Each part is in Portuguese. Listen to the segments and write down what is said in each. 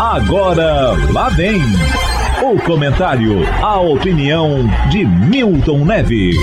Agora lá vem o comentário, a opinião de Milton Neves.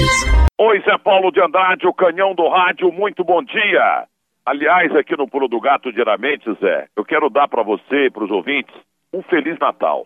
Oi, Zé Paulo de Andrade, o canhão do rádio, muito bom dia. Aliás, aqui no Pulo do Gato, diariamente, Zé, eu quero dar para você e para os ouvintes um Feliz Natal.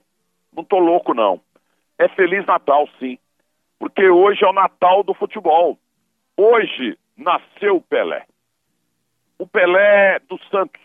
Não tô louco, não. É Feliz Natal, sim. Porque hoje é o Natal do futebol. Hoje nasceu o Pelé. O Pelé do Santos,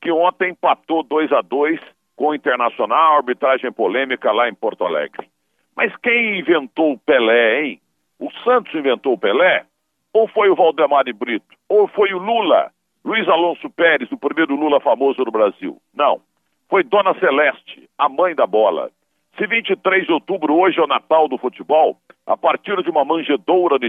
que ontem empatou 2 a 2 com o Internacional, arbitragem polêmica lá em Porto Alegre. Mas quem inventou o Pelé, hein? O Santos inventou o Pelé? Ou foi o Valdemar de Brito? Ou foi o Lula? Luiz Alonso Pérez, o primeiro Lula famoso do Brasil? Não. Foi Dona Celeste, a mãe da bola. Se 23 de outubro hoje é o Natal do futebol, a partir de uma manjedoura de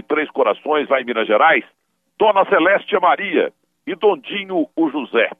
três corações lá em Minas Gerais, Dona Celeste é Maria e Dondinho o José.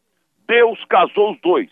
Deus casou os dois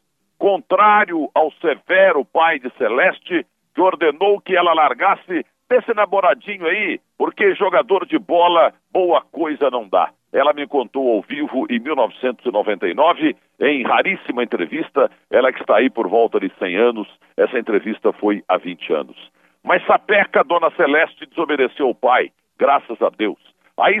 contrário ao severo pai de Celeste, que ordenou que ela largasse desse namoradinho aí, porque jogador de bola, boa coisa não dá. Ela me contou ao vivo em 1999, em raríssima entrevista, ela que está aí por volta de 100 anos, essa entrevista foi há 20 anos. Mas Sapeca, Dona Celeste, desobedeceu o pai, graças a Deus. Aí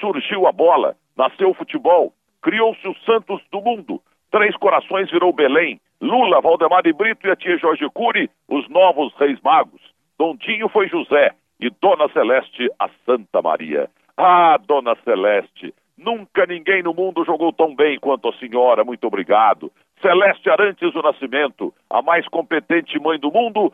surgiu a bola, nasceu o futebol, criou-se o Santos do mundo, Três Corações virou Belém, Lula, Valdemar de Brito e a tia Jorge Cury, os novos reis magos. Dondinho foi José e Dona Celeste a Santa Maria. Ah, Dona Celeste, nunca ninguém no mundo jogou tão bem quanto a senhora, muito obrigado. Celeste Arantes do Nascimento, a mais competente mãe do mundo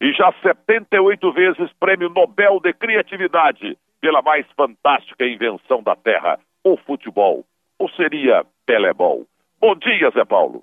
e já 78 vezes prêmio Nobel de Criatividade pela mais fantástica invenção da Terra, o futebol. Ou seria Pelebol? Bom dia, Zé Paulo.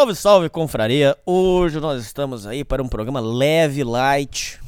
Salve, salve, confraria! Hoje nós estamos aí para um programa leve, light.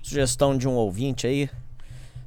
Sugestão de um ouvinte aí.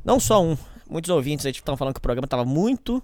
Não só um, muitos ouvintes aí estão falando que o programa estava muito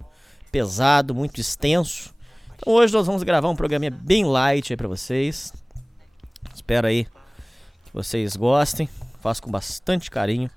pesado, muito extenso. Então hoje nós vamos gravar um programinha bem light aí para vocês. Espero aí que vocês gostem. Faço com bastante carinho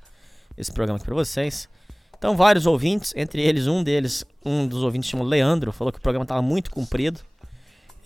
esse programa aqui para vocês. Então, vários ouvintes, entre eles um deles, um dos ouvintes chama Leandro, falou que o programa estava muito comprido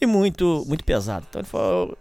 e muito, muito pesado. Então ele falou,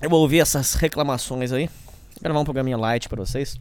eu vou ouvir essas reclamações aí. Vou gravar um programinha light pra vocês.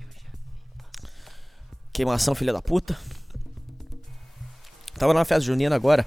Queimação, filha da puta. Tava numa festa junina agora.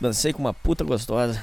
Dancei com uma puta gostosa.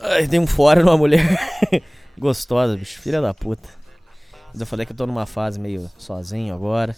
Ai, dei um fora numa mulher gostosa, bicho. Filha da puta. Mas eu falei que eu tô numa fase meio sozinho agora.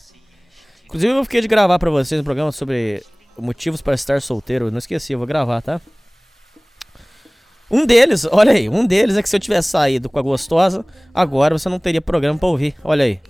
Inclusive eu fiquei de gravar pra vocês um programa sobre motivos para estar solteiro. Não esqueci, eu vou gravar, tá? Um deles, olha aí, um deles é que se eu tivesse saído com a gostosa, agora você não teria programa para ouvir. Olha aí.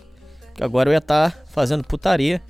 Que agora eu ia estar tá fazendo putaria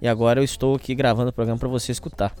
e agora eu estou aqui gravando o programa para você escutar.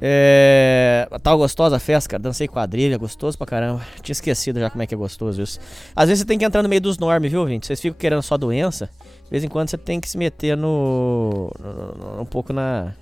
É. Tal gostosa festa, cara. Dancei quadrilha, gostoso pra caramba. Tinha esquecido já como é que é gostoso isso. Às vezes você tem que entrar no meio dos normes, viu, gente? Vocês ficam querendo só doença. De vez em quando você tem que se meter no. no, no um pouco na.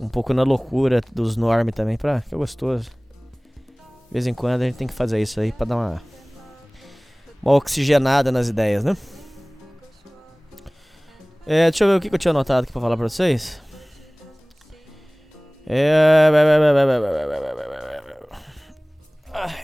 Um pouco na loucura dos normes também, pra. Que é gostoso. De vez em quando a gente tem que fazer isso aí pra dar uma. Uma oxigenada nas ideias, né? É, deixa eu ver o que, que eu tinha anotado aqui pra falar pra vocês. É.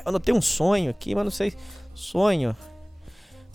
Eu anotei um sonho aqui, mas não sei. Sonho.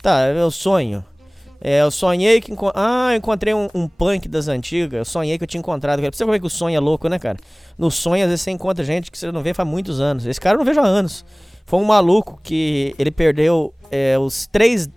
Tá, é meu sonho. É, eu sonhei que. enco- Ah, eu encontrei um, um punk das antigas. Eu sonhei que eu tinha encontrado. Pra você ver é que o sonho é louco, né, cara? No sonho, às vezes você encontra gente que você não vê faz muitos anos. Esse cara eu não vejo há anos. Foi um maluco que ele perdeu é, os três.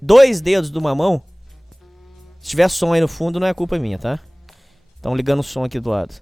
Dois dedos de uma mão. Se tiver som aí no fundo, não é culpa minha, tá? Estão ligando o som aqui do lado.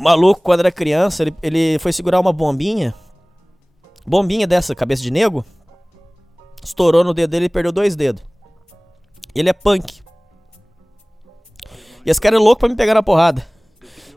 O maluco, quando era criança, ele, ele foi segurar uma bombinha. Bombinha dessa, cabeça de nego. Estourou no dedo dele e perdeu dois dedos. Ele é punk. E esse cara é louco pra me pegar na porrada.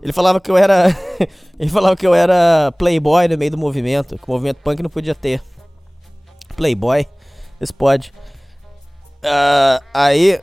Ele falava que eu era. ele falava que eu era playboy no meio do movimento. Que o movimento punk não podia ter. Playboy. Esse pode. Ah, aí.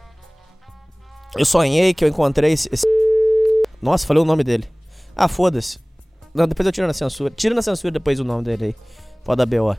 Eu sonhei que eu encontrei esse- Nossa, falei o nome dele. Ah, foda-se. Não, depois eu tiro na censura. Tira na censura depois o nome dele aí. Pode dar BO.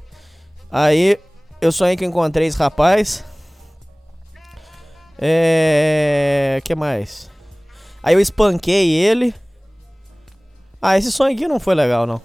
Aí, eu sonhei que encontrei esse rapaz. É. que mais? Aí eu espanquei ele. Ah, esse sonho aqui não foi legal, não.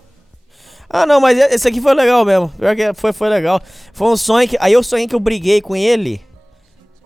Ah, não, mas esse aqui foi legal mesmo. Pior que foi, foi legal. Foi um sonho que. Aí eu sonhei que eu briguei com ele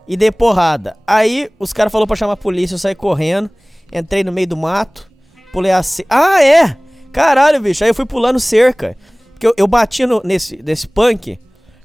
e dei porrada. Aí os caras falaram pra chamar a polícia, eu saí correndo, entrei no meio do mato, pulei a cerca. Ah, é! Caralho, bicho. Aí eu fui pulando cerca. Porque eu, eu bati no, nesse, nesse punk.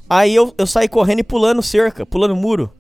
Aí eu, eu saí correndo e pulando cerca, pulando muro.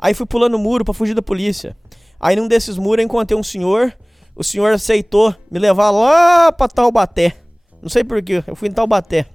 Aí fui pulando muro pra fugir da polícia. Aí num desses muros eu encontrei um senhor. O senhor aceitou me levar lá pra Taubaté. Não sei porquê, eu fui em Taubaté.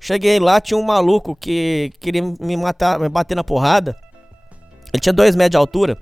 Cheguei lá, tinha um maluco que queria me matar, me bater na porrada. Ele tinha dois metros de altura.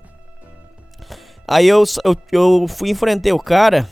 Aí eu, eu, eu fui enfrentei o cara.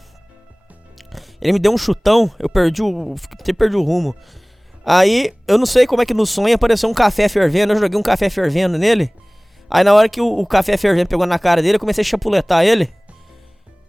Ele me deu um chutão, eu perdi o. Até perdi o rumo. Aí, eu não sei como é que no sonho apareceu um café fervendo. Eu joguei um café fervendo nele. Aí, na hora que o, o café fervendo pegou na cara dele, eu comecei a chapuletar ele.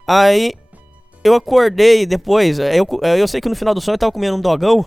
Aí, eu acordei depois. Eu, eu sei que no final do sonho eu tava comendo um dogão.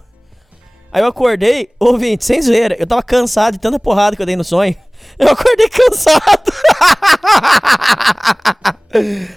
Aí eu acordei, ouvinte, sem zoeira. Eu tava cansado de tanta porrada que eu dei no sonho. Eu acordei cansado.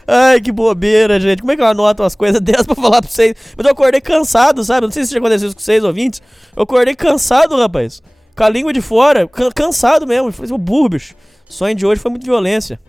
Ai, que bobeira, gente. Como é que eu anoto umas coisas dessas pra falar pra vocês? Mas eu acordei cansado, sabe? Não sei se já aconteceu isso com vocês, ouvintes. Eu acordei cansado, rapaz. Com a língua de fora, can- cansado mesmo. Falei, ô burro, bicho. O sonho de hoje foi muito violência.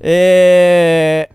É.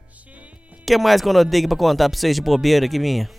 O que mais que eu anotei pra contar pra vocês de bobeira aqui minha?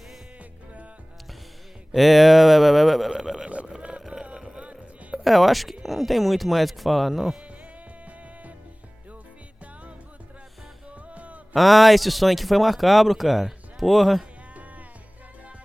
É. É, eu acho que não tem muito mais o que falar, não. Ah, esse sonho aqui foi macabro, cara. Porra.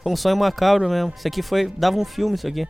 Foi um sonho macabro mesmo. Isso aqui foi. Dava um filme, isso aqui.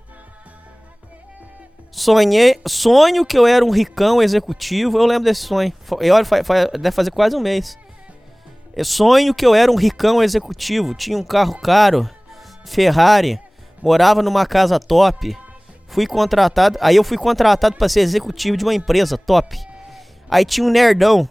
Sonhei. Sonho que eu era um ricão executivo. Eu lembro desse sonho. Eu, olha, fa- fa- deve fazer quase um mês. Eu sonho que eu era um ricão executivo. Tinha um carro caro. Ferrari. Morava numa casa top. Fui contratado. Aí eu fui contratado pra ser executivo de uma empresa top. Aí tinha um nerdão.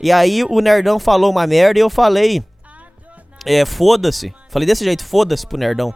E aí o nerdão falou uma merda e eu falei. É, foda-se. Falei desse jeito, foda-se pro nerdão.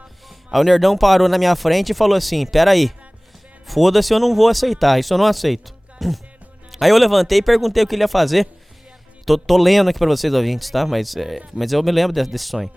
Aí o nerdão parou na minha frente e falou assim: Pera aí. Foda-se, eu não vou aceitar. Isso eu não aceito. Aí eu levantei e perguntei o que ele ia fazer. Tô, tô lendo aqui pra vocês ouvintes, tá? Mas, é, mas eu me lembro desse, desse sonho.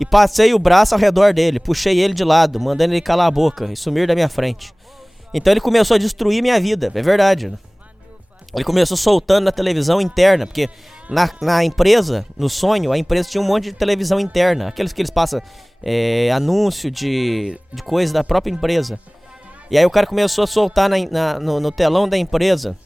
E passei o braço ao redor dele, puxei ele de lado, mandando ele calar a boca e sumir da minha frente. Então ele começou a destruir minha vida, é verdade. Né? Ele começou soltando na televisão interna, porque na, na empresa, no sonho, a empresa tinha um monte de televisão interna. Aqueles que eles passam é, anúncio de, de coisa da própria empresa. E aí o cara começou a soltar na, na- no, no telão da empresa,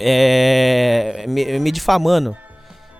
é, me, me difamando,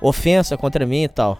ofensa contra mim e tal.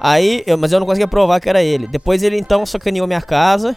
Aí, eu- mas eu não conseguia provar que era ele. Depois ele então sacaneou minha casa,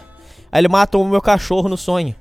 aí ele matou o meu cachorro no sonho.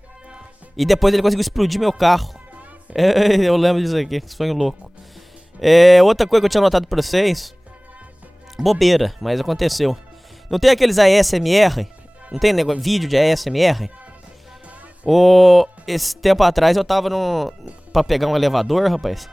E depois ele conseguiu explodir meu carro. É, eu lembro disso aqui, sonho louco. É, outra coisa que eu tinha notado pra vocês. Bobeira, mas aconteceu. Não tem aqueles ASMR? Não tem negócio, vídeo de ASMR? O, esse tempo atrás eu tava no. pra pegar um elevador, rapaz.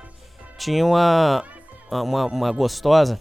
Tinha uma. Uma, uma gostosa.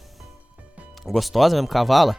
Gostosa mesmo, cavala.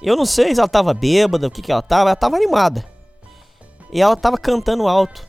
Eu não sei se ela tava bêbada, o que que ela tava. Ela tava animada. E ela tava cantando alto.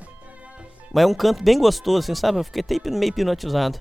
Mas é um canto bem gostoso, assim, sabe? Eu fiquei até meio hipnotizado.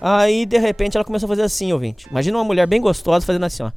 Aí, de repente, ela começou a fazer assim, ouvinte. Imagina uma mulher bem gostosa fazendo assim, ó.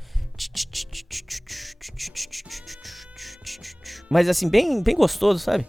Mas assim, bem, bem gostoso, sabe?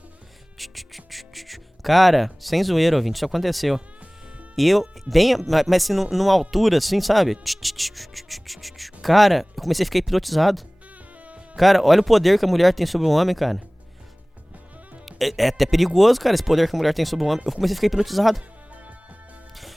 Cara, sem zoeira, ouvinte, isso aconteceu. Eu, bem, mas assim, numa altura, assim, sabe? Cara, eu comecei a ficar hipnotizado. Cara, olha o poder que a mulher tem sobre o homem, cara. É, é até perigoso, cara, esse poder que a mulher tem sobre o homem. Eu comecei a ficar hipnotizado.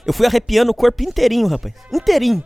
Eu fui arrepiando o corpo inteirinho, rapaz. Inteirinho.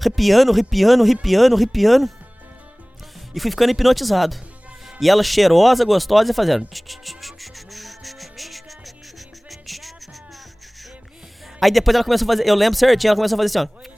Arrepiando, arrepiando, arrepiando, arrepiando. E fui ficando hipnotizado. E ela cheirosa, gostosa e fazendo. Aí depois ela começou a fazer. Eu lembro certinho, ela começou a fazer assim, ó.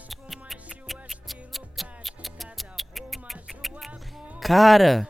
Cara,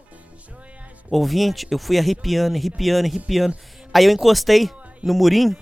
ouvinte, eu fui arrepiando, arrepiando, arrepiando. Aí eu encostei no murinho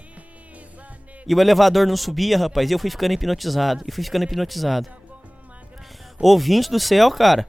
e o elevador não subia, rapaz. E eu fui ficando hipnotizado. E fui ficando hipnotizado. Ouvinte do céu, cara.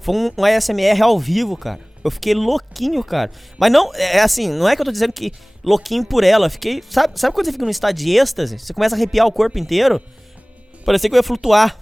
Foi um, ASMR ao vivo, cara. Eu fiquei louquinho, cara. Mas não, é, é assim, não é que eu tô dizendo que louquinho por ela. Fiquei. Sabe, sabe quando você fica num estado de êxtase? Você começa a arrepiar o corpo inteiro? Parecia que eu ia flutuar.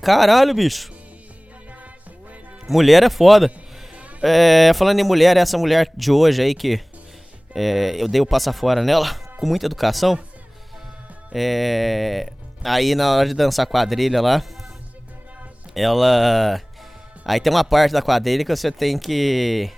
Caralho, bicho. Mulher é foda. É, falando em mulher, essa mulher de hoje aí que é, eu dei o passa fora nela, com muita educação. É, aí na hora de dançar quadrilha lá, ela. Aí tem uma parte da quadrilha que você tem que.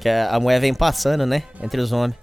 Que a, mulher vem passando, né? Entre os homens.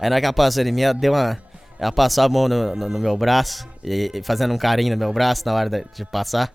Aí na hora que ela em mim, ela deu uma. Ela passou a mão no, no, no meu braço, e, e, fazendo um carinho no meu braço na hora de, de passar.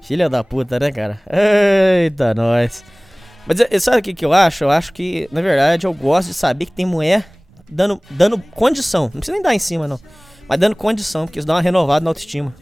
Filha da puta, né, cara? Eita, nós. Mas sabe o que, que eu acho? Eu acho que, na verdade, eu gosto de saber que tem mulher dando, dando condição. Não precisa nem dar em cima, não. Mas dando condição, porque isso dá uma renovada na autoestima.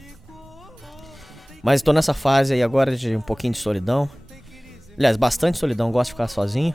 Mas estou nessa fase aí agora de um pouquinho de solidão. Aliás, bastante solidão, gosto de ficar sozinho.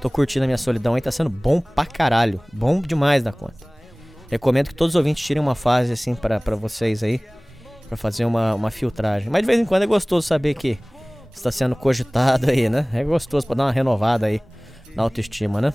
Tô curtindo a minha solidão aí, tá sendo bom pra caralho. Bom demais da conta. Recomendo que todos os ouvintes tirem uma fase assim pra, pra vocês aí. Pra fazer uma, uma filtragem. Mas de vez em quando é gostoso saber que está sendo cogitado aí, né? É gostoso pra dar uma renovada aí na autoestima, né?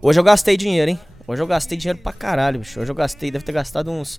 Hoje eu gastei dinheiro, hein? Hoje eu gastei dinheiro pra caralho, bicho. Hoje eu gastei, deve ter gastado uns.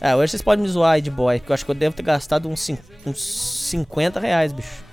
É, hoje vocês podem me zoar aí de boy, porque eu acho que eu devo ter gastado uns, uns 50 reais, bicho.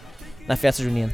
Na festa junina.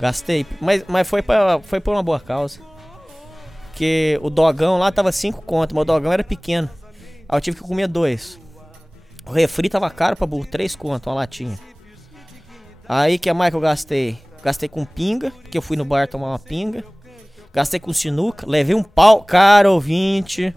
Gastei. Mas, mas foi, pra, foi por uma boa causa. Porque o dogão lá tava 5 conto, mas o dogão era pequeno. Aí eu tive que comer dois. O refri tava caro pra burro, 3 conto, uma latinha. Aí que mais que eu gastei? Gastei com pinga, porque eu fui no bar tomar uma pinga. Gastei com sinuca, levei um pau, cara, ouvinte.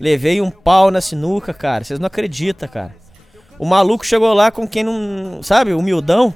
Levei um pau na sinuca, cara. Vocês não acreditam, cara. O maluco chegou lá com quem não. Sabe, humildão.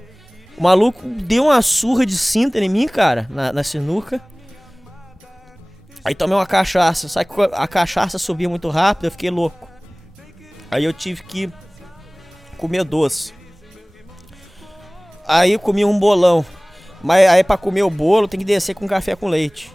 O maluco deu uma surra de cinta em mim, cara, na, na sinuca. Aí tomei uma cachaça. Sabe que a cachaça subia muito rápido, eu fiquei louco. Aí eu tive que comer doce. Aí comi um bolão. Mas aí pra comer o bolo tem que descer com café com leite.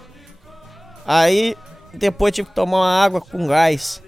Aí depois tive que tomar uma água com gás.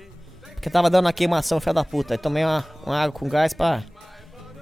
Porque tava dando uma queimação, fé da puta. Aí tomei uma, uma água com gás pra,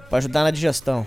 pra ajudar na digestão.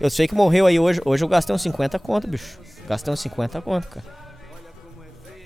Eu sei que morreu aí hoje. Hoje eu gastei uns 50 conto, bicho. Gastei uns 50 conto, cara.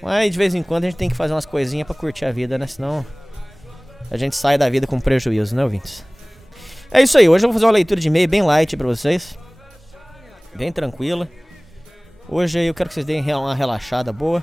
Mas de vez em quando a gente tem que fazer umas coisinhas pra curtir a vida, né? Senão a gente sai da vida com prejuízo, né, ouvintes? É isso aí. Hoje eu vou fazer uma leitura de e-mail bem light pra vocês. Bem tranquila. Hoje eu quero que vocês deem uma relaxada boa.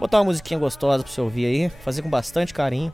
Botar uma musiquinha gostosa pra você ouvir aí. Fazer com bastante carinho.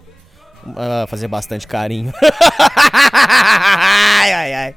Uh, fazer bastante carinho. ai, ai, ai.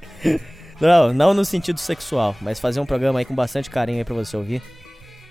Não, não no sentido sexual, mas fazer um programa aí com bastante carinho aí pra você ouvir.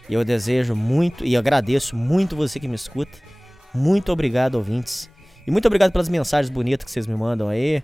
E eu desejo muito e agradeço muito você que me escuta. Muito obrigado, ouvintes. E muito obrigado pelas mensagens bonitas que vocês me mandam aí.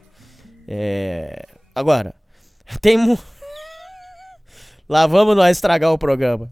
É... Agora, tem. Lá vamos nós estragar o programa.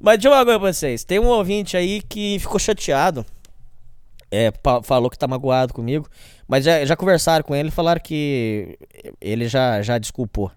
Mas deixa eu falar pra vocês. Tem um ouvinte aí que ficou chateado. É, falou que tá magoado comigo. Mas já, já conversaram com ele e falaram que ele já, já desculpou.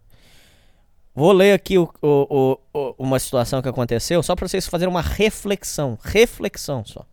Vou ler aqui o, o, o, uma situação que aconteceu, só pra vocês fazerem uma reflexão. Reflexão só.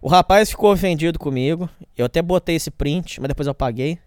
O rapaz ficou ofendido comigo. Eu até botei esse print, mas depois eu apaguei.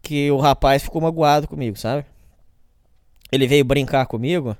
Que o rapaz ficou magoado comigo, sabe? Ele veio brincar comigo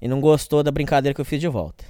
e não gostou da brincadeira que eu fiz de volta.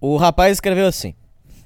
O rapaz escreveu assim,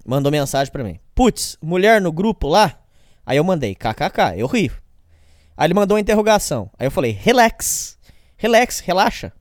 mandou mensagem para mim. Putz, mulher no grupo lá? Aí eu mandei, kkk, eu rio. Aí ele mandou uma interrogação. Aí eu falei, relax, relax, relaxa.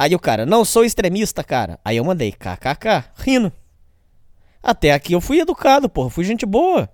Aí o cara, não sou extremista, cara. Aí eu mandei, kkk, rindo. Até aqui eu fui educado, porra, fui gente boa.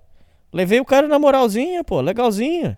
Levei o cara na moralzinha, pô, legalzinha.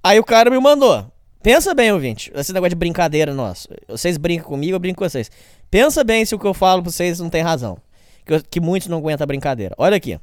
Aí o cara me mandou. Pensa bem, ouvinte, esse negócio de brincadeira nosso. Vocês brincam comigo, eu brinco com vocês. Pensa bem se o que eu falo pra vocês não tem razão. Que, eu- que muitos não aguentam a brincadeira. Olha aqui.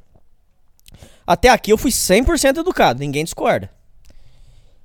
Até aqui eu fui 100% educado, ninguém discorda.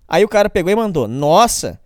Aí o cara pegou e mandou: Nossa,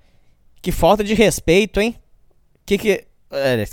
que falta de respeito, hein? Que que.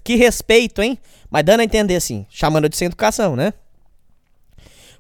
que respeito, hein? Mas dando a entender assim, chamando de sem educação, né?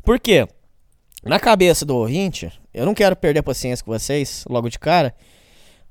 Por quê? Na cabeça do ouvinte, eu não quero perder a paciência com vocês logo de cara,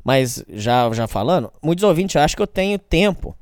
mas já, já falando, muitos ouvintes acham que eu tenho tempo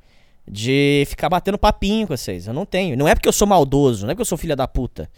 de ficar batendo papinho com vocês. Eu não tenho. Não é porque eu sou maldoso, não é porque eu sou filha da puta.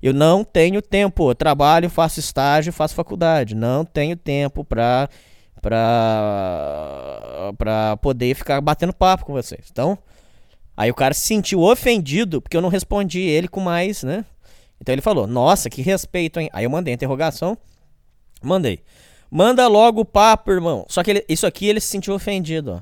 Eu não tenho tempo. Eu trabalho, faço estágio, faço faculdade. Não tenho tempo pra, pra, pra poder ficar batendo papo com vocês. Então, aí o cara se sentiu ofendido porque eu não respondi ele com mais, né? Então ele falou: Nossa, que respeito, hein? Aí eu mandei a interrogação. Mandei. Manda logo o papo, irmão. Só que ele- isso aqui ele se sentiu ofendido, ó.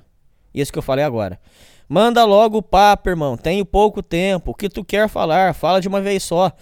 Isso que eu falei agora. Manda logo o papo, irmão. Tenho pouco tempo. O que tu quer falar? Fala de uma vez só.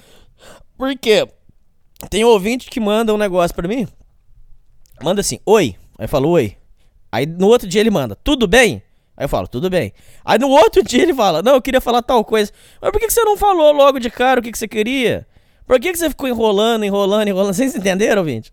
Por quê? Tem ouvinte que manda um negócio pra mim. Manda assim, oi. Aí eu oi. Aí no outro dia ele manda, tudo bem? Aí eu falo, tudo bem. Aí no outro dia ele fala, não, eu queria falar tal coisa. Mas por que, que você não falou logo de cara o que, que você queria? Por que, que você ficou enrolando, enrolando, enrolando? Vocês entenderam, ouvinte?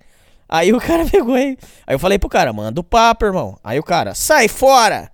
Aí o cara pegou aí. Aí eu falei pro cara, manda o papo, irmão. Aí o cara, sai fora!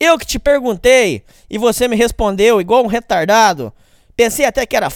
Eu que te perguntei e você me respondeu igual um retardado. Pensei até que era,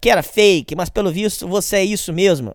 que era fake, mas pelo visto você é isso mesmo.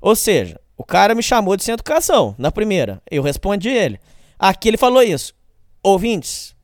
Ou seja, o cara me chamou de sem educação na primeira. Eu respondi ele. Aqui ele falou isso. Ouvintes,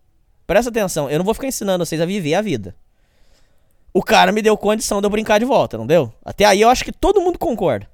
presta atenção. Eu não vou ficar ensinando vocês a viver a vida. O cara me deu condição de eu brincar de volta, não deu? Até aí eu acho que todo mundo concorda.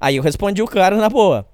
Aí eu respondi o cara na boa.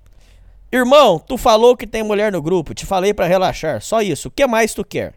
Irmão, tu falou que tem mulher no grupo, te falei pra relaxar, só isso. O que mais tu quer?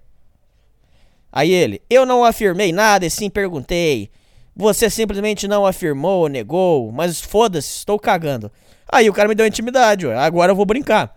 Aí ele, eu não afirmei nada e sim perguntei. Você simplesmente não afirmou, negou, mas foda-se, estou cagando. Aí o cara me deu intimidade, ué, agora eu vou brincar.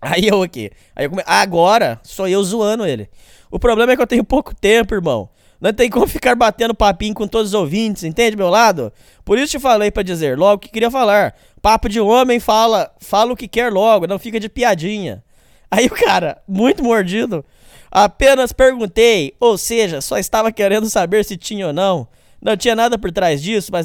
Aí eu aqui, aí eu come... agora sou eu zoando ele. O problema é que eu tenho pouco tempo, irmão. Não tem como ficar batendo papinho com todos os ouvintes, entende meu lado? Por isso te falei pra dizer logo o que queria falar. Papo de homem fala, fala o que quer logo, não fica de piadinha. Aí o cara, muito mordido, apenas perguntei, ou seja, só estava querendo saber se tinha ou não. Não tinha nada por trás disso, mas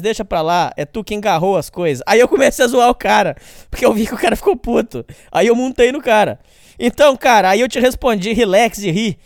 deixa pra lá, é tu quem agarrou as coisas. Aí eu comecei a zoar o cara, porque eu vi que o cara ficou puto. Aí eu montei no cara. Então, cara, aí eu te respondi, relax e ri.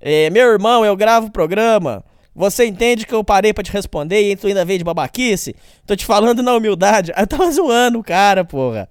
É, meu irmão, eu gravo o programa. Você entende que eu parei pra te responder e tu ainda veio de babaquice? Tô te falando na humildade. Eu tava zoando o cara, porra.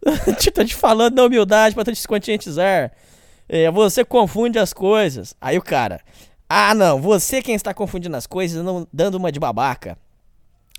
Tô te falando na humildade pra tu te conscientizar. É, você confunde as coisas. Aí o cara, ah não, você quem está confundindo as coisas, não dando uma de babaca.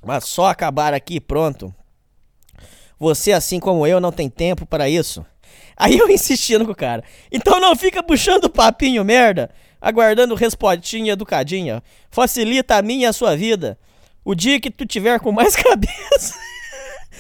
Mas só acabar aqui, pronto. Você, assim como eu, não tem tempo para isso. Aí eu insistindo com o cara. Então não fica puxando papinho merda, aguardando respostinha educadinha. Facilita a minha e a sua vida. O dia que tu tiver com mais cabeça,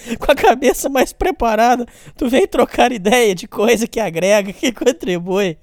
com a cabeça mais preparada, tu vem trocar ideia de coisa que agrega, que contribui.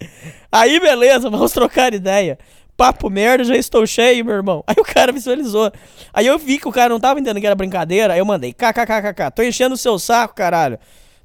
Aí beleza, vamos trocar ideia. Papo merda, já estou cheio, meu irmão. Aí o cara visualizou. Aí eu vi que o cara não tava entendendo que era brincadeira. Aí eu mandei, kkkk, tô enchendo o seu saco, caralho.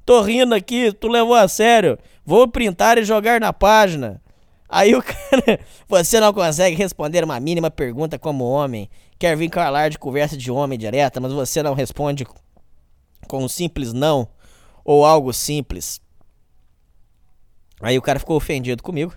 Tô rindo aqui, tu levou a sério. Vou printar e jogar na página. Aí o cara, você não consegue responder uma mínima pergunta como homem. Quer vir calar de conversa de homem direta, mas você não responde com um simples não ou algo simples. Aí o cara ficou ofendido comigo,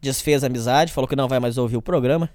desfez a amizade, falou que não vai mais ouvir o programa.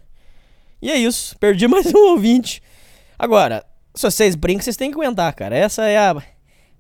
E é isso, perdi mais um ouvinte. Agora, se vocês brincam, vocês têm que aguentar, cara. Essa é a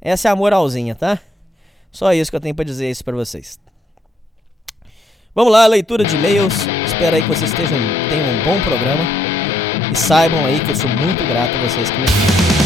essa é a moralzinha, tá? Só isso que eu tenho pra dizer isso pra vocês. Vamos lá, leitura de e-mails. Espero aí que vocês estejam, tenham um bom programa. E saibam aí que eu sou muito grato a vocês que me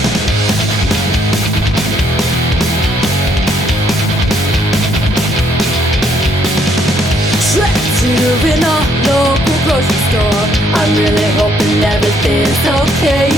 you're in a local grocery store. I'm really hoping everything's okay.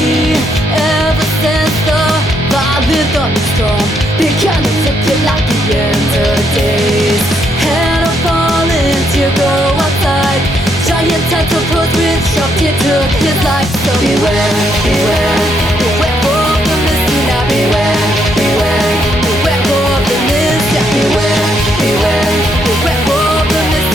Ever since the violent thunderstorm, they kind of took it like the end of days. Had a volunteer go outside, giant tentacles with shock, it took his life. So beware, beware.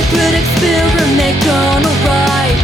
the critics feel remain on a right.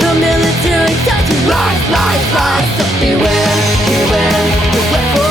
The military starts to rise, rise, rise So beware, beware, beware.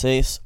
Vocês.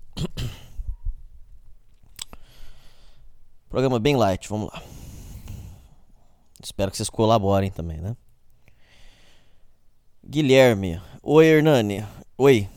Programa bem light, vamos lá. Espero que vocês colaborem também, né? Guilherme. Oi, Hernani. Oi.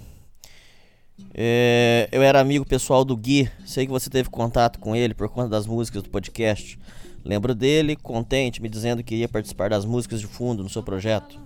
É, eu era amigo pessoal do Gui. Sei que você teve contato com ele por conta das músicas do podcast. Lembro dele, contente, me dizendo que ia participar das músicas de fundo no seu projeto.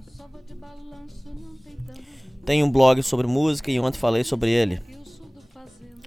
Tenho um blog sobre música e ontem falei sobre ele.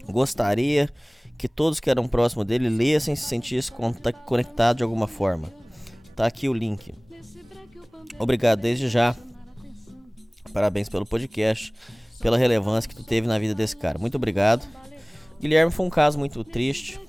Gostaria que todos que eram próximos dele lessem e se sentissem conectados de alguma forma. Tá aqui o link. Obrigado desde já. Parabéns pelo podcast, pela relevância que tu teve na vida desse cara. Muito obrigado. Guilherme foi um caso muito triste.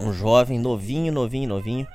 Um jovem novinho, novinho, novinho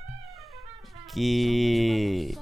que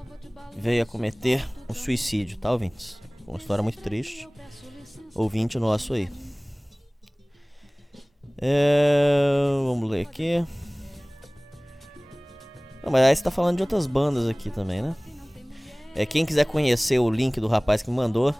veio a cometer um suicídio, tá, ouvintes? Uma história muito triste. Ouvinte nosso aí. É, vamos ler aqui. Não, mas aí você tá falando de outras bandas aqui também, né? É, quem quiser conhecer o link do rapaz que me mandou,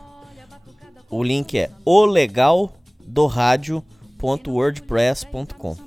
o link é olegaldoradio.wordpress.com.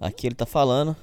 Aqui ele tá falando.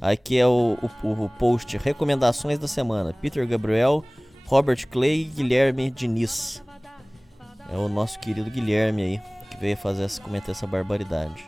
Aqui é o, o, o post Recomendações da Semana. Peter Gabriel, Robert Clay e Guilherme Diniz. É o nosso querido Guilherme aí, que veio fazer essa, comentar essa barbaridade.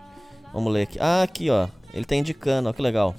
Vamos ler aqui. Ah, aqui ó. Ele tá indicando, ó, que legal.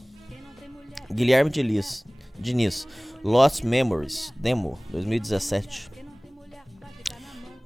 Guilherme Diniz. Diniz. Lost Memories, Demo, 2017.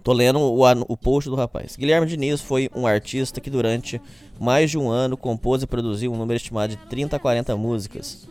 Tô lendo o, o post do rapaz. Guilherme Diniz foi um artista que durante mais de um ano compôs e produziu um número estimado de 30 a 40 músicas.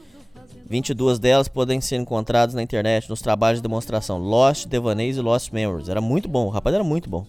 22 delas podem ser encontradas na internet nos trabalhos de demonstração Lost, Devaneios e Lost Memories. Era muito bom, o rapaz era muito bom.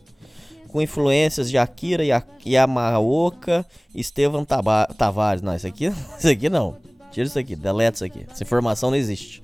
Com influências de Akira Ya- Yamaoka e Estevan Taba- Tavares. Não, isso aqui, isso aqui não. Tira isso aqui, deleta isso aqui. Essa informação não existe.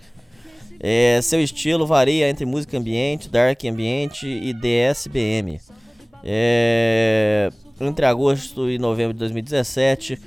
É, seu estilo varia entre música ambiente, dark ambiente e DSBM. É, entre agosto e novembro de 2017,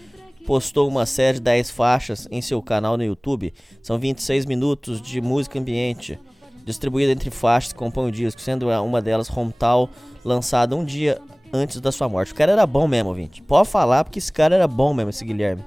postou uma série de 10 faixas em seu canal no YouTube. São 26 minutos de música ambiente, distribuída entre faixas que compõem o disco, sendo uma delas Hometown, lançada um dia antes da sua morte. O cara era bom mesmo, ouvinte. Pode falar, porque esse cara era bom mesmo, esse Guilherme.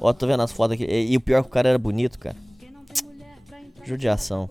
Ó, tô vendo as fotos aqui. E, e o pior é que o cara era bonito, cara. Judiação.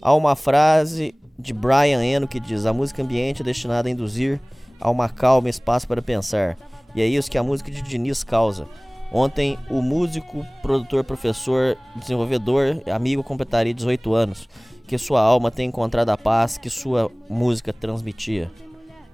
Há uma frase de Brian Eno que diz: A música ambiente é destinada a induzir a uma calma e espaço para pensar. E é isso que a música de Diniz causa. Ontem, o músico, produtor, professor, desenvolvedor, amigo completaria 18 anos. Que sua alma tem encontrado a paz que sua música transmitia.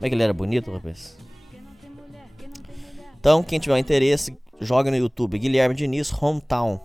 Como é que ele era bonito, rapaz? Então, quem tiver interesse, joga no YouTube Guilherme Diniz Hometown.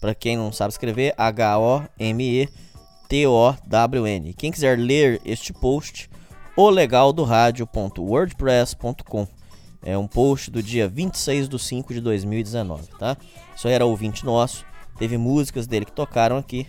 Pra quem não sabe escrever, H-O-M-E-T-O-W-N. Quem quiser ler este post, olegaldoradio.wordpress.com. É um post do dia 26 de 5 de 2019, tá? Isso era ouvinte nosso. Teve músicas dele que tocaram aqui.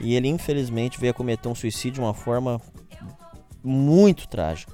E ele infelizmente veio a cometer um suicídio de uma forma muito trágica.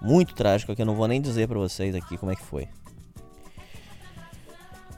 Muito trágica, que eu não vou nem dizer pra vocês aqui como é que foi.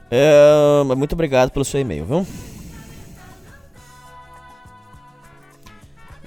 É, muito obrigado pelo seu e-mail, viu?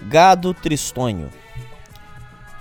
Gado Tristonho.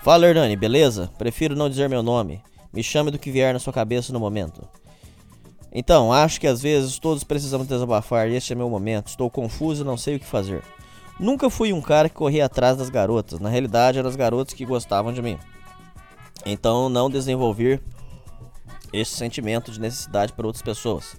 Fala Hernani, beleza? Prefiro não dizer meu nome. Me chame do que vier na sua cabeça no momento. Então, acho que às vezes todos precisamos desabafar e este é meu momento. Estou confuso e não sei o que fazer. Nunca fui um cara que corria atrás das garotas. Na realidade, eram as garotas que gostavam de mim. Então, não desenvolver esse sentimento de necessidade por outras pessoas.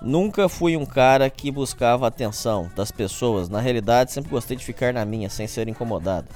Nunca fui um cara que buscava atenção das pessoas. Na realidade, sempre gostei de ficar na minha, sem ser incomodado.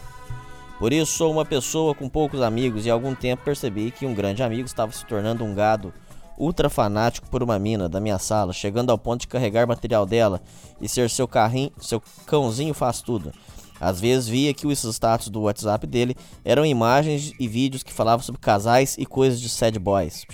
Por isso, sou uma pessoa com poucos amigos e há algum tempo percebi que um grande amigo estava se tornando um gado ultra fanático por uma mina da minha sala, chegando ao ponto de carregar material dela e ser seu carrinho, seu cãozinho faz tudo. Às vezes via que os status do WhatsApp dele eram imagens e vídeos que falavam sobre casais e coisas de sad boys.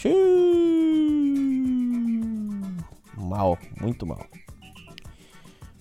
Mal, muito mal.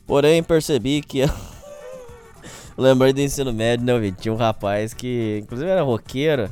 Porém, percebi que. Lembrei do ensino médio, né? Tinha um rapaz que, inclusive, era roqueiro.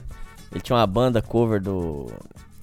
Ele tinha uma banda cover do,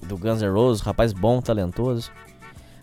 do Guns N' Roses, rapaz bom, talentoso.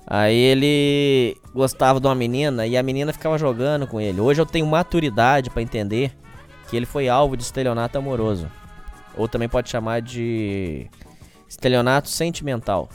Aí ele gostava de uma menina e a menina ficava jogando com ele. Hoje eu tenho maturidade para entender que ele foi alvo de estelionato amoroso. Ou também pode chamar de estelionato sentimental.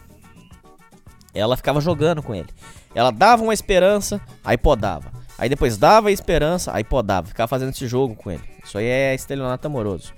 Ela ficava jogando com ele. Ela dava uma esperança, aí podava. Aí depois dava a esperança, aí podava. Ficava fazendo esse jogo com ele. Isso aí é estelionato amoroso.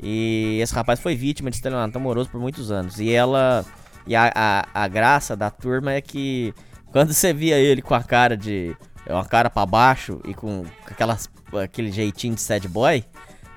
E esse rapaz foi vítima de estelionato amoroso por muitos anos. E ela. E a, a, a graça da turma é que quando você via ele com a cara de. Uma cara para baixo e com aquelas, aquele jeitinho de sad boy,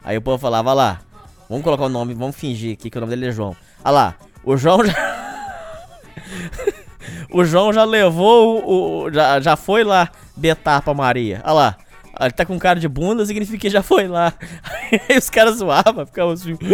aí o povo falava, lá, vamos colocar o nome, vamos fingir aqui que o nome dele é João. Olha lá, o João já. o João já levou o. o já, já foi lá betar pra Maria. Olha lá. Ele tá com cara de bunda, significa que já foi lá. Aí os caras zoavam, ficavam assim.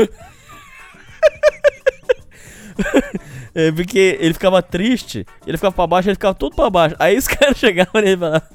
é, porque ele ficava triste, ele ficava pra baixo, ele ficava todo pra baixo. Aí os caras chegavam nele e falavam.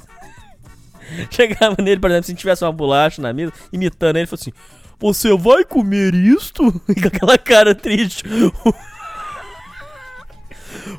Chegavam nele, por exemplo, se tivesse uma bolacha na mesa, imitando ele, falou assim: Você vai comer isto? E com aquela cara triste.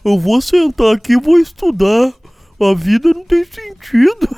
Eu vou sentar aqui e vou estudar. A vida não tem sentido.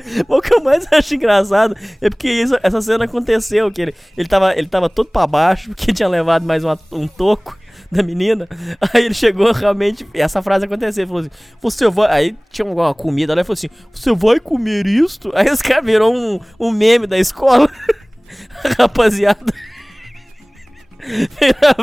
o que eu mais acho engraçado é porque isso, essa cena aconteceu, que ele, ele, tava, ele tava todo pra baixo, porque tinha levado mais uma, um toco da menina. Aí ele chegou realmente. Essa frase aconteceu. Ele falou assim: Você vai. Aí tinha alguma comida lá e falou assim: Você vai comer isto? Aí os caras virou um, um meme da escola. Rapaziada.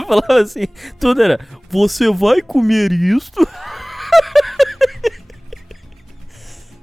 Falava assim: Tudo era: Você vai comer isto?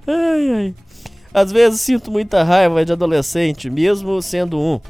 ai, ai. Às vezes sinto muita raiva de adolescente, mesmo sendo um.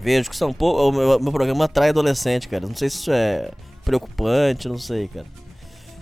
Vejo que são poucos. O meu, meu, programa atrai adolescente, cara. Não sei se isso é preocupante, não sei, cara.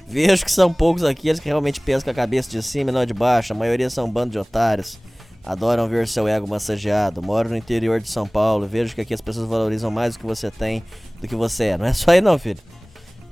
Vejo que são poucos aqueles que realmente pensam com a cabeça de cima e não de baixo. A maioria são um bando de otários. Adoram ver seu ego massageado. Moro no interior de São Paulo. Vejo que aqui as pessoas valorizam mais o que você tem do que você é. Não é só aí, não, filho.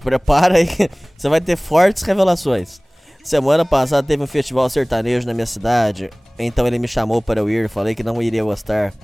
Prepara aí. Você vai ter fortes revelações. Semana passada teve um festival sertanejo na minha cidade. Então ele me chamou para eu ir. Falei que não iria gostar.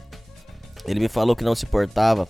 Ele me falou que não se portava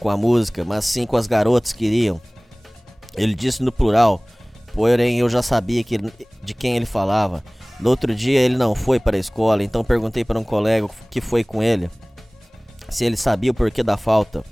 com a música, mas sim com as garotas que iriam. Ele disse no plural, porém eu já sabia que, de quem ele falava. No outro dia ele não foi para a escola, então perguntei para um colega que foi com ele se ele sabia o porquê da falta.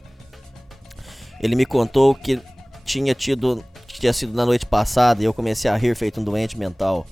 Ele me contou que tinha tido tinha sido na noite passada e eu comecei a rir feito um doente mental.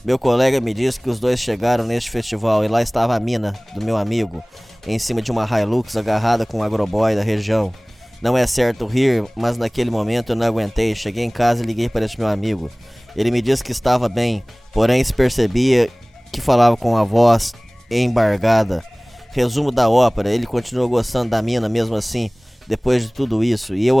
Meu colega me disse que os dois chegaram neste festival e lá estava a mina do meu amigo, em cima de uma Hilux agarrada com um agroboy da região. Não é certo rir, mas naquele momento eu não aguentei. Cheguei em casa e liguei para esse meu amigo. Ele me disse que estava bem, porém se percebia que falava com a voz embargada. Resumo da ópera, ele continuou gostando da mina mesmo assim, depois de tudo isso, e eu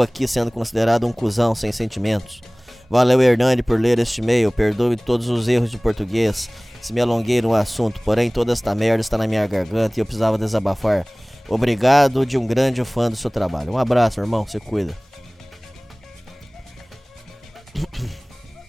aqui sendo considerado um cuzão sem sentimentos. Valeu, Hernani, por ler este e-mail. Perdoe todos os erros de português se me alonguei no assunto, porém toda esta merda está na minha garganta e eu precisava desabafar. Obrigado de um grande fã do seu trabalho. Um abraço, irmão. Você cuida.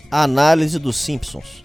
Análise dos Simpsons.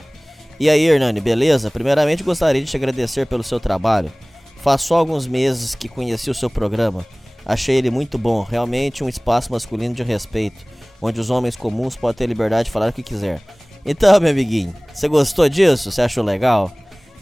E aí, Hernani, beleza? Primeiramente, gostaria de te agradecer pelo seu trabalho. Faz só alguns meses que conheci o seu programa. Achei ele muito bom, realmente um espaço masculino de respeito, onde os homens comuns podem ter liberdade de falar o que quiser. Então, meu amiguinho, você gostou disso? Você achou legal?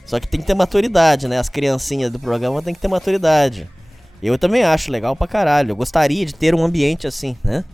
Só que tem que ter maturidade, né? As criancinhas do programa tem que ter maturidade. Eu também acho legal pra caralho. Eu gostaria de ter um ambiente assim, né?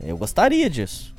Eu gostaria disso.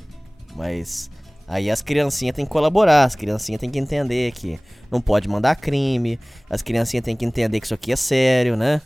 Mas aí as criancinhas têm que colaborar, as criancinhas têm que entender que não pode mandar crime, as criancinhas têm que entender que isso aqui é sério, né?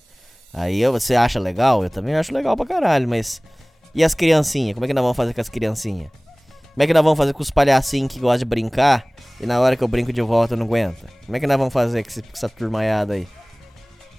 Aí você acha legal? Eu também acho legal pra caralho, mas. E as criancinhas? Como é que nós vamos fazer com as criancinhas? Como é que nós vamos fazer com os palhacinhos que gostam de brincar e na hora que eu brinco de volta não aguenta? Como é que nós vamos fazer com, com essa turmaiada aí?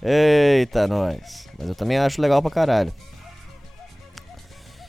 Eita, nós. Mas eu também acho legal pra caralho.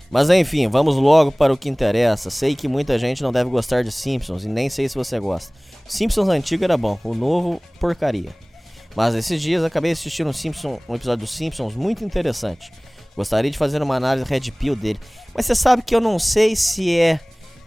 Mas enfim, vamos logo para o que interessa. Sei que muita gente não deve gostar de Simpsons e nem sei se você gosta. Simpsons antigo era bom, o novo, porcaria. Mas esses dias acabei assistindo um, um episódio dos Simpsons muito interessante. Gostaria de fazer uma análise Red Pill dele. Mas você sabe que eu não sei se é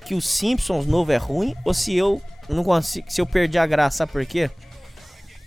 que o Simpsons novo é ruim ou se eu não consigo, se eu perdi a graça, sabe por quê?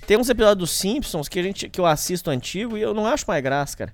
Tem uns episódios dos Simpsons que a gente que eu assisto antigo e eu não acho mais graça, cara.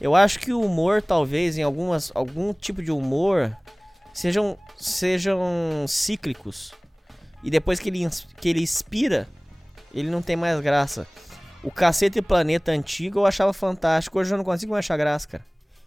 Eu acho que o humor talvez em algumas algum tipo de humor sejam sejam cíclicos. E depois que ele que ele expira, ele não tem mais graça. O Cacete Planeta antigo eu achava fantástico. Hoje eu não consigo mais achar graça, cara.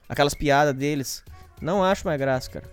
Aquelas piadas deles. Não acho mais graça, cara.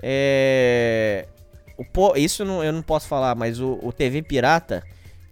É. O po... Isso não, eu não posso falar, mas o, o TV Pirata,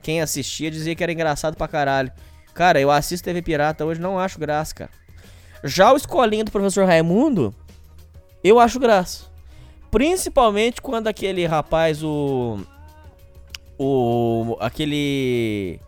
quem assistia dizia que era engraçado pra caralho. Cara, eu assisto TV Pirata hoje não acho graça, cara. Já o escolinho do professor Raimundo, eu acho graça. Principalmente quando aquele rapaz, o o aquele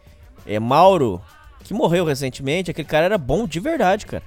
é, Mauro, que morreu recentemente, aquele cara era bom de verdade, cara.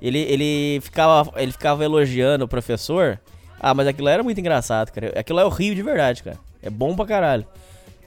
Ele, ele, ficava, ele ficava elogiando o professor. Ah, mas aquilo era muito engraçado, cara. Aquilo é horrível de verdade, cara. É bom pra caralho.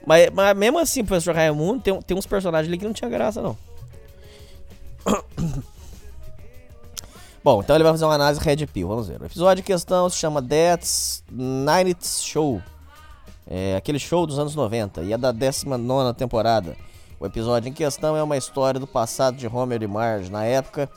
Mas, mas mesmo assim, o professor Raimundo tem, tem uns personagens ali que não tinha graça, não. Bom, então ele vai fazer uma análise Red Pill, vamos ver. O episódio em questão se chama Death's Night Show. É aquele show dos anos 90 e é da 19 temporada. O episódio em questão é uma história do passado de Homer e Marge. Na época,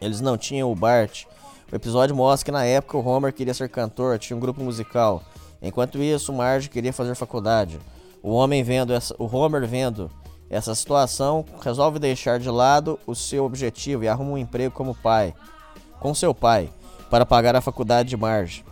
eles não tinham o Bart. O episódio mostra que na época o Homer queria ser cantor, tinha um grupo musical. Enquanto isso, Marge queria fazer faculdade. O homem vendo essa, o Homer vendo essa situação, resolve deixar de lado o seu objetivo e arruma um emprego como pai, com seu pai, para pagar a faculdade de Marge.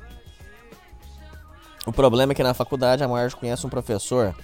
O problema é que na faculdade a Marge conhece um professor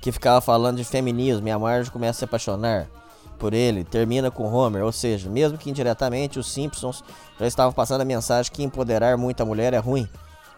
que ficava falando de feminismo e a Marge começa a se apaixonar por ele, termina com Homer, ou seja, mesmo que indiretamente os Simpsons já estavam passando a mensagem que empoderar muito a mulher é ruim,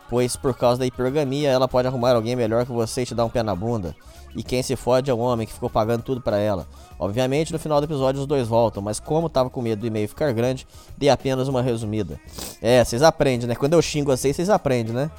pois por causa da hipergamia ela pode arrumar alguém melhor que você e te dar um pé na bunda. E quem se fode é o homem que ficou pagando tudo para ela. Obviamente, no final do episódio os dois voltam, mas como tava com medo do e-mail ficar grande, dei apenas uma resumida. É, vocês aprendem, né? Quando eu xingo vocês, vocês aprendem, né?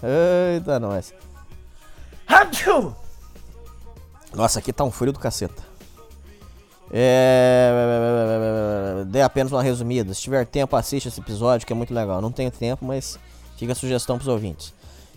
Eita, nós. Nossa, aqui tá um frio do caceta. É... Dei apenas uma resumida. Se tiver tempo, assiste esse episódio que é muito legal. Não tenho tempo, mas fica a sugestão pros ouvintes.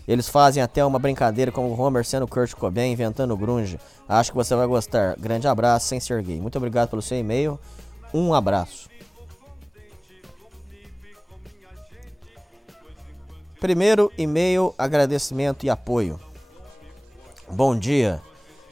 Eles fazem até uma brincadeira com o Homer sendo Kurt Cobain, inventando grunge. Acho que você vai gostar. Grande abraço, sem ser gay. Muito obrigado pelo seu e-mail. Um abraço. Primeiro e-mail, agradecimento e apoio. Bom dia,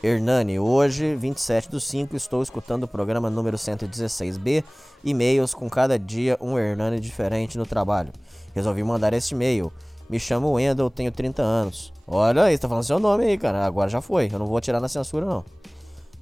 Hernani. Hoje, 27 do 5, estou escutando o programa número 116B. E-mails com cada dia um Hernani diferente no trabalho. Resolvi mandar este e-mail. Me chamo Wendel, tenho 30 anos. Olha aí, você tá falando seu nome aí, cara. Agora já foi. Eu não vou tirar na censura, não.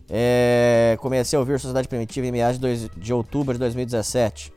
É... Comecei a ouvir Sociedade Primitiva em meados de, outubro de 2017.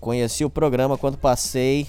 Conheci o programa quando passei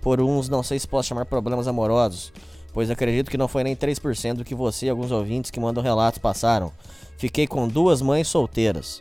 por uns, não sei se posso chamar problemas amorosos, pois acredito que não foi nem 3% do que você e alguns ouvintes que mandam relatos passaram. Fiquei com duas mães solteiras.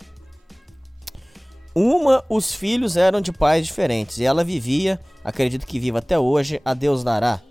Uma, os filhos eram de pais diferentes e ela vivia, acredito que viva até hoje, a Deus dará.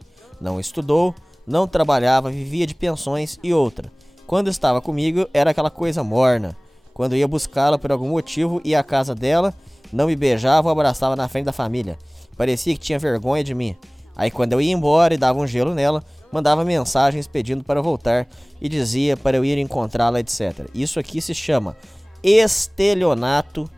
Não estudou, não trabalhava, vivia de pensões e outra. Quando estava comigo era aquela coisa morna. Quando ia buscá-la por algum motivo, ia à casa dela, não me beijava ou abraçava na frente da família. Parecia que tinha vergonha de mim. Aí quando eu ia embora e dava um gelo nela, mandava mensagens pedindo para eu voltar e dizia para eu ir encontrá-la, etc. Isso aqui se chama estelionato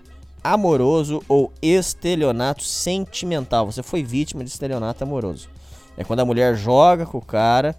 amoroso ou estelionato sentimental. Você foi vítima de estelionato amoroso. É quando a mulher joga com o cara,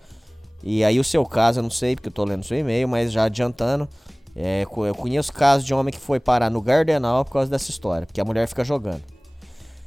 e aí o seu caso, eu não sei porque eu tô lendo seu e-mail, mas já adiantando, é, eu conheço casos de homem que foi parar no Gardenal por causa dessa história, porque a mulher fica jogando.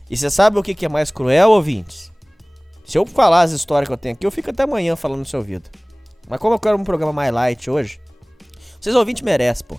E você sabe o que, que é mais cruel, ouvintes? Se eu falar as histórias que eu tenho aqui, eu fico até amanhã falando no seu ouvido. Mas como eu quero um programa mais light hoje, vocês ouvintes merecem, pô.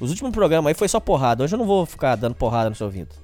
Os últimos programas aí foi só porrada. Hoje eu não vou ficar dando porrada no seu ouvido.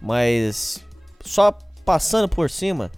Mas só passando por cima,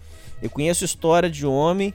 eu conheço história de homem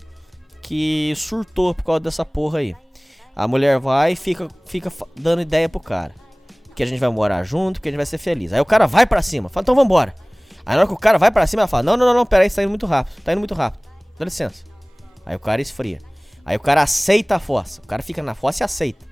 que surtou por causa dessa porra aí. A mulher vai e fica, fica dando ideia pro cara. Que a gente vai morar junto, que a gente vai ser feliz. Aí o cara vai pra cima, fala, então vambora. Aí na hora que o cara vai pra cima, ela fala, não, não, não, não, peraí, você tá indo muito rápido, tá indo muito rápido. Dá licença. Aí o cara esfria. Aí o cara aceita a fossa. O cara fica na fossa e aceita.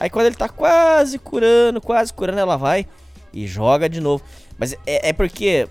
Aí quando ele tá quase curando, quase curando, ela vai e joga de novo. Mas é, é porque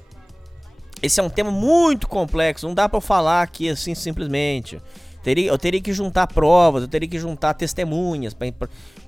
esse é um tema muito complexo, não dá pra eu falar aqui assim simplesmente. Teria, eu teria que juntar provas, eu teria que juntar testemunhas, pra,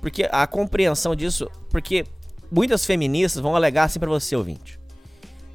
porque a compreensão disso, porque muitas feministas vão alegar assim pra você, ouvinte.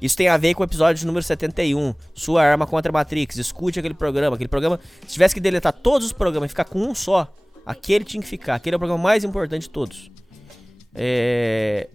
Isso tem a ver com o episódio número 71, Sua Arma contra a Matrix. Escute aquele programa. Aquele programa, se tivesse que deletar todos os programas e ficar com um só, aquele tinha que ficar. Aquele é o programa mais importante de todos. É...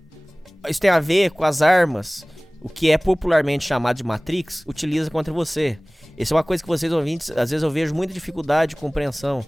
Isso tem a ver com as armas. O que é popularmente chamado de Matrix, utiliza contra você. Isso é uma coisa que vocês ouvintes, às vezes eu vejo muita dificuldade de compreensão.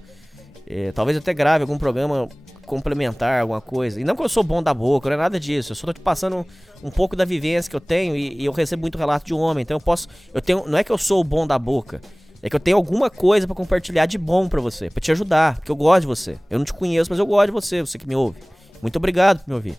É, talvez até grave algum programa complementar, alguma coisa. E não que eu sou bom da boca, não é nada disso. Eu só tô te passando um, um pouco da vivência que eu tenho e, e, eu recebo muito relato de homem. Então eu posso. Eu tenho. Não é que eu sou o bom da boca. É que eu tenho alguma coisa para compartilhar de bom para você, para te ajudar, porque eu gosto de você. Eu não te conheço, mas eu gosto de você, você que me ouve. Muito obrigado por me ouvir.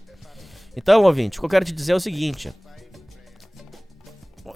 Então, ouvinte, o que eu quero te dizer é o seguinte: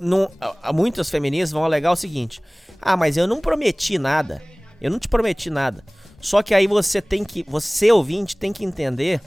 não, muitas feministas vão alegar o seguinte: ah, mas eu não prometi nada. Eu não te prometi nada. Só que aí você tem que, você ouvinte, tem que entender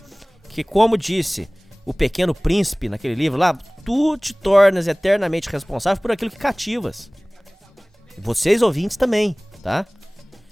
que, como disse o Pequeno Príncipe naquele livro lá, tu te tornas eternamente responsável por aquilo que cativas. Vocês ouvintes também, tá?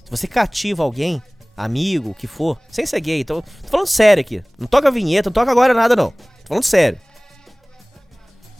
Se você cativa alguém, amigo, o que for, sem ser gay, tô, tô falando sério aqui. Não toca vinheta, não toca agora nada não. Tô falando sério.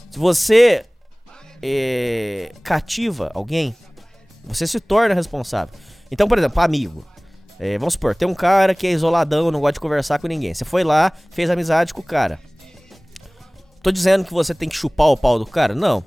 Se você é, cativa alguém, você se torna responsável. Então, por exemplo, amigo. É, vamos supor, tem um cara que é isoladão, não gosta de conversar com ninguém. Você foi lá, fez amizade com o cara. Tô dizendo que você tem que chupar o pau do cara? Não.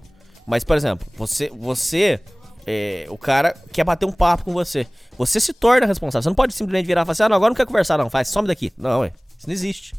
Mas, por exemplo, você. você é, o cara quer bater um papo com você. Você se torna responsável. Você não pode simplesmente virar e falar assim: ah, não, agora não quer conversar, não. Faz, some daqui. Não, é. Isso não existe.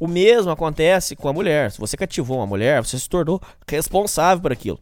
O mesmo acontece com a mulher. Se você cativou uma mulher, você se tornou responsável por aquilo.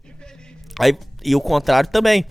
Aí, e o contrário também.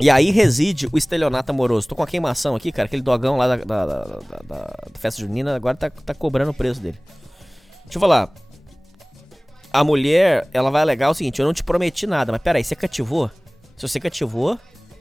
E aí reside o estelionato amoroso. Tô com a queimação aqui, cara. Aquele dogão lá da, da, da, da, festa junina agora tá, tá cobrando o preço dele. Deixa eu falar. A mulher, ela vai alegar o seguinte: eu não te prometi nada, mas peraí, você cativou? Se você cativou,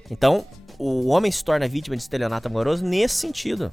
então o homem se torna vítima de estelionato amoroso nesse sentido.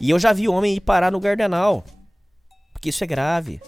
E eu já vi homem ir parar no Gardenal. Porque isso é grave.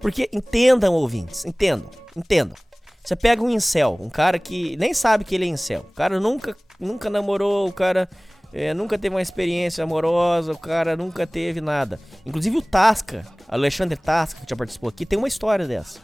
Porque entendam, ouvintes, entendam, entendam. Você pega um incel, um cara que nem sabe que ele é incel. O cara nunca, nunca namorou, o cara é, nunca teve uma experiência amorosa, o cara nunca teve nada. Inclusive o Tasca, Alexandre Tasca, que já participou aqui, tem uma história dessa.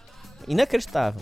Inacreditável.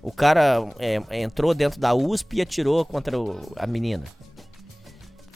O cara é, entrou dentro da USP e atirou contra o, a menina.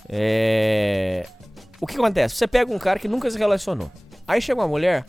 É, o que acontece? Você pega um cara que nunca se relacionou. Aí chega uma mulher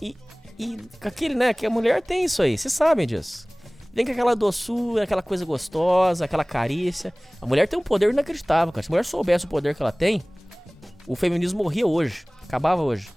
e, e aquele, né? Que a mulher tem isso aí, vocês sabem disso. Vem com aquela doçura, aquela coisa gostosa, aquela carícia. A mulher tem um poder inacreditável, cara. Se a mulher soubesse o poder que ela tem, o feminismo morria hoje. Acabava hoje.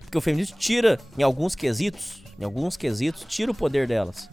Porque o feminismo tira, em alguns quesitos, em alguns quesitos, tira o poder delas.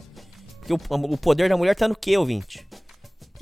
Porque o, o poder da mulher tá no que, ouvinte?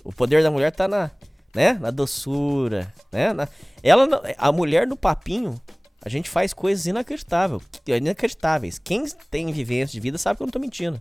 O poder da mulher tá na, né? Na doçura, né? Na... Ela, a mulher no papinho, a gente faz coisas inacreditáveis, inacreditáveis. Quem tem vivência de vida sabe que eu não tô mentindo.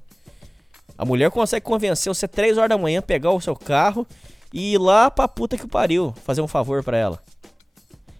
A mulher consegue convencer você três horas da manhã, pegar o seu carro e ir lá pra puta que pariu, fazer um favor para ela.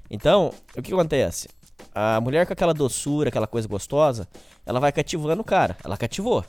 Então, o que acontece? A mulher com aquela doçura, aquela coisa gostosa, ela vai cativando o cara. Ela cativou.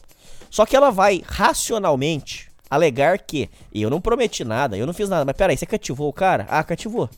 Só que ela vai racionalmente alegar que eu não prometi nada, eu não fiz nada. Mas peraí, você cativou o cara? Ah, cativou.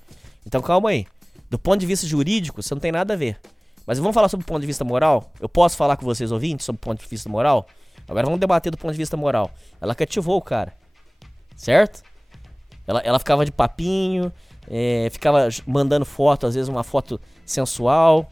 Então calma aí. Do ponto de vista jurídico, você não tem nada a ver. Mas vamos falar sobre o ponto de vista moral? Eu posso falar com vocês ouvintes sobre o ponto de vista moral? Agora vamos debater do ponto de vista moral. Ela cativou o cara. Certo? Ela, ela ficava de papinho, é, ficava mandando foto, às vezes uma foto sensual,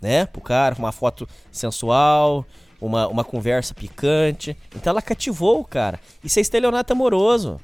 né? Pro cara, uma foto sensual, uma, uma conversa picante. Então ela cativou o cara. Isso é estelionato amoroso.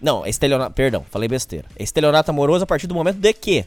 Não, é estelionato. Perdão, falei besteira. É estelionato amoroso a partir do momento de que.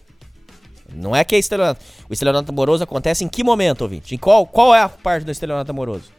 Não é que é estelionato. O estelionato amoroso acontece em que momento, ouvinte? Em qual, qual é a parte do estelionato amoroso?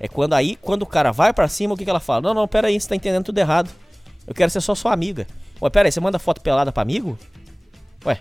É quando aí, quando o cara vai para cima, o que, que ela fala? Não, não, pera aí, você tá entendendo tudo errado. Eu quero ser só sua amiga. Ué, pera aí, você manda foto pelada pra amigo? Ué.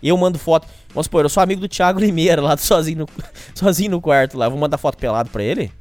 Eu mando foto. Vamos supor, eu sou amigo do Thiago Limeira lá, sozinho no, sozinho no quarto lá. Eu vou mandar foto pelado pra ele?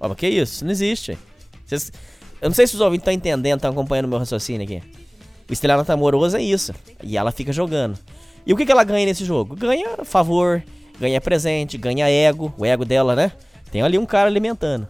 Ué, mas que isso? Isso não existe. Vocês, eu não sei se os ouvintes estão entendendo, estão acompanhando meu raciocínio aqui. O estelionato amoroso é isso. E ela fica jogando. E o que, que ela ganha nesse jogo? Ganha favor, ganha presente, ganha ego. O ego dela, né? Tem ali um cara alimentando.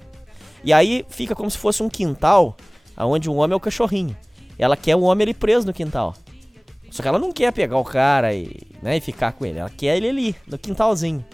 E aí fica como se fosse um quintal, onde o homem é o cachorrinho. Ela quer o homem ali preso no quintal. Só que ela não quer pegar o cara e, né, e ficar com ele. Ela quer ele ali, no quintalzinho.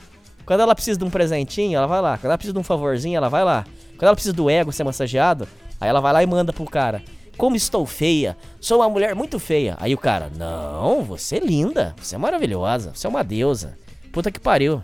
Quando ela precisa de um presentinho, ela vai lá. Quando ela precisa de um favorzinho, ela vai lá. Quando ela precisa do ego ser massageado, aí ela vai lá e manda pro cara. Como estou feia, sou uma mulher muito feia. Aí o cara, não, você é linda, você é maravilhosa, você é uma deusa. Puta que pariu.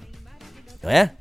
Não é?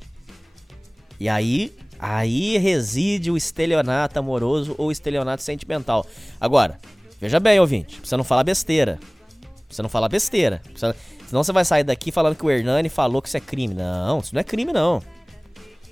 E aí, aí reside o estelionato amoroso ou estelionato sentimental. Agora, veja bem, ouvinte, precisa não falar besteira. Precisa não falar besteira. Precisa... Senão você vai sair daqui falando que o Hernani falou que isso é crime. Não, isso não é crime, não.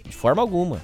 De forma alguma.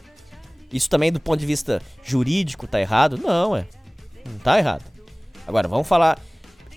Isso também do ponto de vista jurídico tá errado? Não, é. Não tá errado. Agora, vamos falar.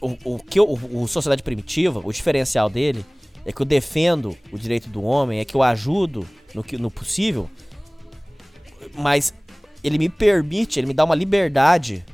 O, o que eu, o, o Sociedade Primitiva, o diferencial dele é que eu defendo o direito do homem, é que eu ajudo no, no possível, mas ele me permite, ele me dá uma liberdade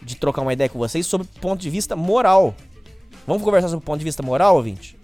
de trocar uma ideia com vocês sobre ponto de vista moral. Vamos conversar sobre ponto de vista moral, ouvinte?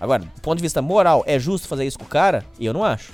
Agora, ponto de vista moral, é justo fazer isso com o cara? E eu não acho.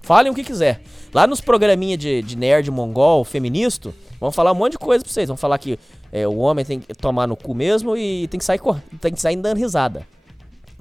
Falem o que quiser. Lá nos programinha de, de nerd mongol, feminista, vão falar um monte de coisa pra vocês. Vão falar que é, o homem tem que tomar no cu mesmo e tem que sair, tem que sair dando risada.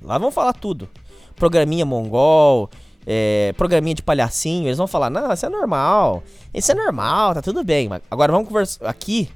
Lá vão falar tudo. Programinha mongol, é, programinha de palhacinho, eles vão falar, não, isso é normal. Isso é normal, tá tudo bem. Mas agora vamos conversar. Aqui,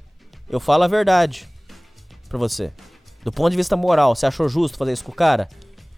eu falo a verdade pra você. Do ponto de vista moral, você achou justo fazer isso com o cara?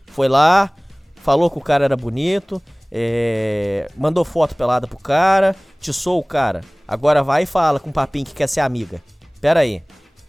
Foi lá, falou que o cara era bonito, é, mandou foto pelada pro cara, tiçou o cara. Agora vai e fala com um papinho que quer ser amiga. Pera aí,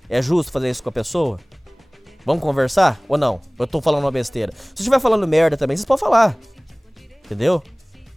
é justo fazer isso com a pessoa? Vamos conversar ou não? Eu tô falando uma besteira. Se estiver falando merda também, vocês podem falar. Entendeu?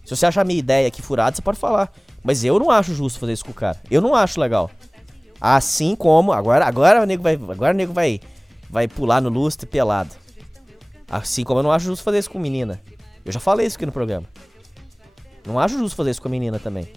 Se você achar a minha ideia aqui furada, você pode falar. Mas eu não acho justo fazer isso com o cara. Eu não acho legal. Assim como. Agora, agora o nego vai. Agora o nego vai. Vai pular no lustre pelado. Assim como eu não acho justo fazer isso com menina. Eu já falei isso aqui no programa. Não acho justo fazer isso com a menina também.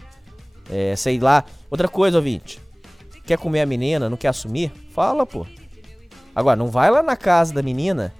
É, sei lá. Outra coisa, ouvinte. Quer comer a menina, não quer assumir? Fala, pô. Agora, não vai lá na casa da menina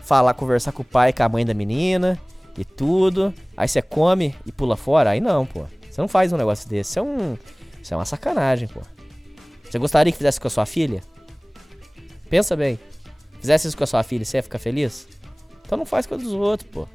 falar, conversar com o pai e com a mãe da menina e tudo. Aí você come e pula fora. Aí não, pô. Você não faz um negócio desse. Isso é um. Isso é uma sacanagem, pô. Você gostaria que fizesse com a sua filha? Pensa bem. Fizesse isso com a sua filha, você ia ficar feliz? Então não faz com a dos outros, pô.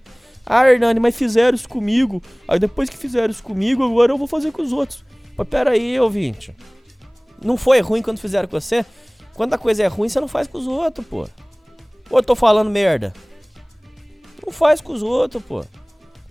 Ah, Hernani, mas fizeram isso comigo. Aí depois que fizeram isso comigo, agora eu vou fazer com os outros. Mas pera aí, ouvinte. Não foi ruim quando fizeram com você? Quando a coisa é ruim, você não faz com os outros, pô. Ou eu tô falando merda? Não faz com os outros, pô.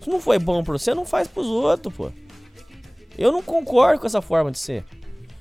Se não foi bom pra você, não faz pros outros, pô. Eu não concordo com essa forma de ser.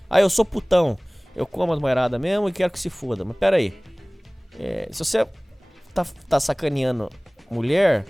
Ah, eu sou putão. Eu como a moerada mesmo e quero que se foda. Mas pera aí. É, se você tá, tá sacaneando mulher,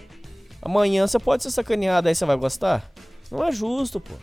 amanhã você pode ser sacaneado, aí você vai gostar? Não é justo, pô.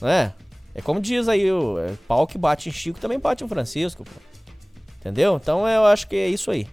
Não é? É como diz aí, o é, pau que bate em Chico também bate em Francisco, pô. Entendeu? Então eu acho que é isso aí.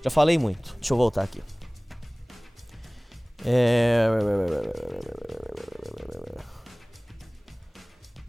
Já falei muito. Deixa eu voltar aqui. É...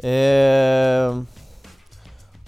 É...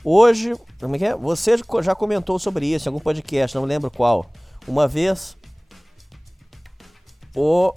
Hoje, como é que é? Você já comentou sobre isso em algum podcast, não lembro qual. Uma vez O,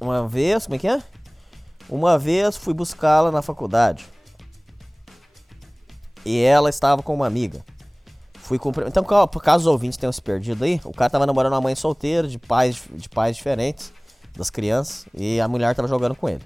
uma vez, como é que é? Uma vez fui buscá-la na faculdade. E ela estava com uma amiga. Fui cumprir... Então, caso os ouvintes tenham se perdido aí, o cara tava namorando uma mãe solteira, de pais, de pais diferentes, das crianças, e a mulher tava jogando com ele.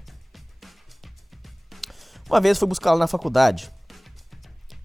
Uma vez fui buscá-la na faculdade.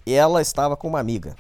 E ela estava com uma amiga.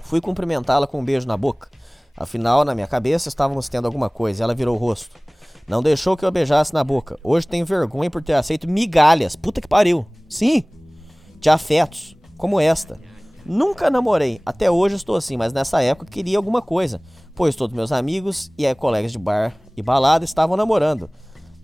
Fui cumprimentá-la com um beijo na boca. Afinal, na minha cabeça, estávamos tendo alguma coisa. Ela virou o rosto. Não deixou que eu beijasse na boca. Hoje tenho vergonha por ter aceito migalhas. Puta que pariu. Sim, de afetos, como esta. Nunca namorei, até hoje estou assim, mas nessa época queria alguma coisa, pois todos meus amigos e eh, colegas de bar e balada estavam namorando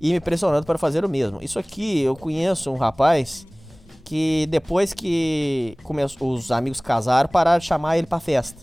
e me pressionando para fazer o mesmo. Isso aqui eu conheço um rapaz que depois que os amigos casaram, pararam de chamar ele pra festa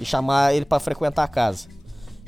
e chamar ele pra frequentar a casa.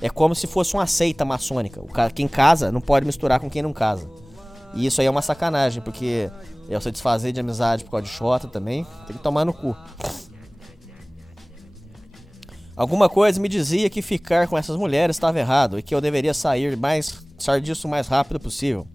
É como se fosse uma seita maçônica. O cara, quem casa não pode misturar com quem não casa. E isso aí é uma sacanagem, porque eu se desfazer de amizade por causa de xota também, tem que tomar no cu. Alguma coisa me dizia que ficar com essas mulheres estava errado e que eu deveria sair mais sair disso o mais rápido possível.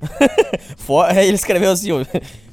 Ele escreveu assim: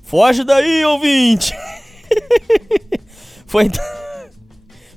Foge daí, ouvinte! Foi então.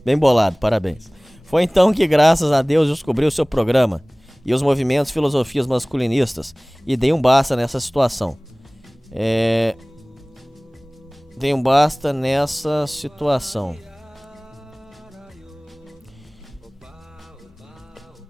Bem bolado, parabéns. Foi então que, graças a Deus, descobri o seu programa e os movimentos filosofias masculinistas e dei um basta nessa situação. É. Dei um basta nessa situação.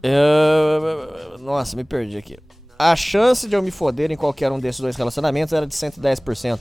É, Nossa, me perdi aqui. A chance de eu me foder em qualquer um desses dois relacionamentos era de 110%.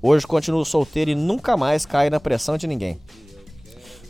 Hoje continuo solteiro e nunca mais caio na pressão de ninguém.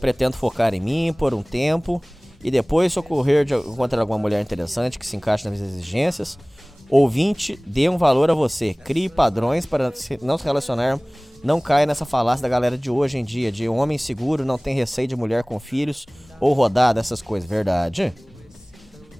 Pretendo focar em mim por um tempo e depois, se ocorrer de encontrar alguma mulher interessante que se encaixe nas minhas exigências, ouvinte, dê um valor a você. Crie padrões para não se relacionar. Não caia nessa falácia da galera de hoje em dia, de homem seguro, não tem receio de mulher com filhos ou rodada, essas coisas. Verdade?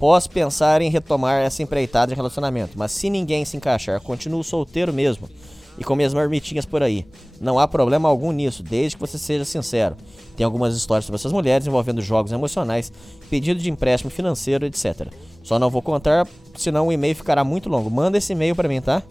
Posso pensar em retomar essa empreitada de relacionamento, mas se ninguém se encaixar, continuo solteiro mesmo e com minhas marmitinhas por aí. Não há problema algum nisso, desde que você seja sincero. Tem algumas histórias sobre essas mulheres envolvendo jogos emocionais, pedido de empréstimo financeiro, etc. Só não vou contar, senão o e-mail ficará muito longo. Manda esse e-mail pra mim, tá?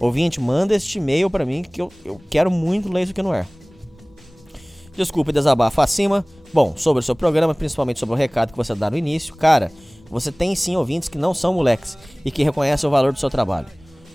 Ouvinte, manda este e-mail pra mim que eu, eu quero muito ler isso aqui no ar. Desculpe desabafo acima. Bom, sobre o seu programa, principalmente sobre o recado que você dá no início, cara, você tem sim ouvintes que não são moleques e que reconhecem o valor do seu trabalho.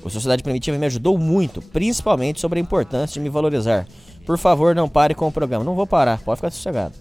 O Sociedade Primitiva me ajudou muito, principalmente sobre a importância de me valorizar. Por favor, não pare com o programa. Não vou parar, pode ficar sossegado.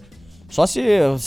Só se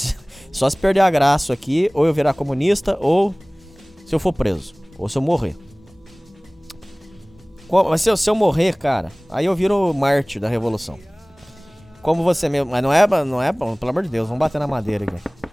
só se perder a graça aqui, ou eu virar comunista, ou se eu for preso, ou se eu morrer. Mas se eu, se eu morrer, cara, aí eu viro mártir da revolução. Como você mesmo. Mas não é, não é, pelo amor de Deus, vamos bater na madeira aqui.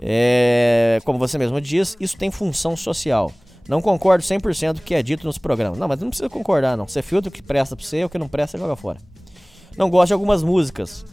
É, como você mesmo diz, isso tem função social. Não concordo 100% do que é dito nos programas. Não, mas não precisa concordar, não. Você filtra o que presta pra você, o que não presta, joga fora. Não gosto de algumas músicas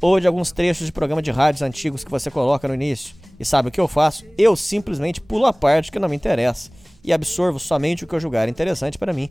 ou de alguns trechos de programa de rádios antigos que você coloca no início. E sabe o que eu faço? Eu simplesmente pulo a parte que não me interessa e absorvo somente o que eu julgar interessante para mim.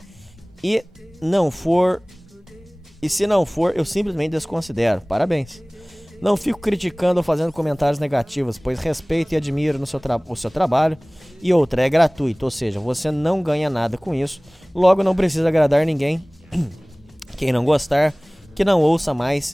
E não for e se não for, eu simplesmente desconsidero. Parabéns. Não fico criticando ou fazendo comentários negativos, pois respeito e admiro no seu o seu trabalho. E outra, é gratuito, ou seja, você não ganha nada com isso, logo não precisa agradar ninguém. Quem não gostar, que não ouça mais,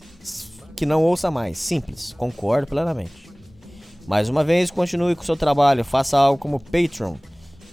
que não ouça mais. Simples, concordo plenamente. Mais uma vez, continue com o seu trabalho, faça algo como Patreon,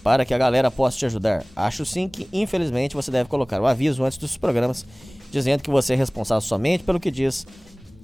para que a galera possa te ajudar. Acho sim que, infelizmente, você deve colocar o aviso antes dos programas, dizendo que você é responsável somente pelo que diz,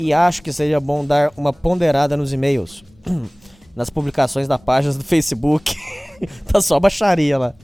e acho que seria bom dar uma ponderada nos e-mails, nas publicações da página do Facebook. tá só baixaria lá.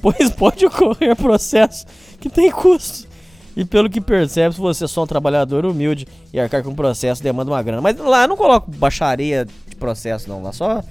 Pois pode ocorrer processo que tem custo. E pelo que percebe, se você é só um trabalhador humilde e arcar com processo demanda uma grana. Mas lá eu não coloco baixaria de processo, não. Lá só,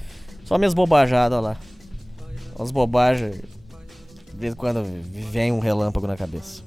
só minhas bobajadas lá. Umas bobagens. De vez em quando vem um relâmpago na cabeça.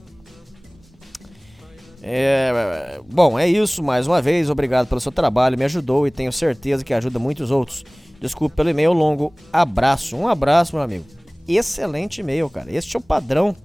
É, bom, é isso. Mais uma vez, obrigado pelo seu trabalho. Me ajudou e tenho certeza que ajuda muitos outros. Desculpe pelo e-mail longo. Abraço. Um abraço, meu amigo. Excelente e-mail, cara. Este é o padrão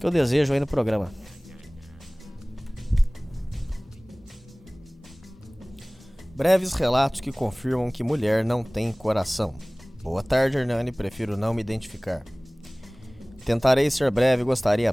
que eu desejo aí no programa. Breves relatos que confirmam que mulher não tem coração. Boa tarde, Hernani. Prefiro não me identificar. Tentarei ser breve e gostaria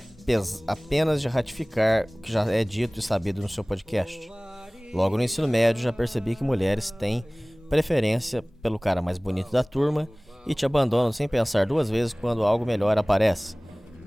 apenas de ratificar o que já é dito e sabido no seu podcast. Logo no ensino médio já percebi que mulheres têm preferência pelo cara mais bonito da turma e te abandonam sem pensar duas vezes quando algo melhor aparece.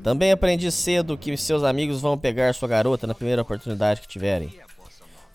Também aprendi cedo que seus amigos vão pegar sua garota na primeira oportunidade que tiverem.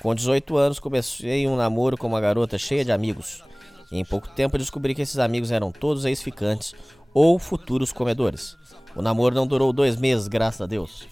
Com 18 anos comecei um namoro com uma garota cheia de amigos. E em pouco tempo descobri que esses amigos eram todos ex-ficantes ou futuros comedores. O namoro não durou dois meses, graças a Deus.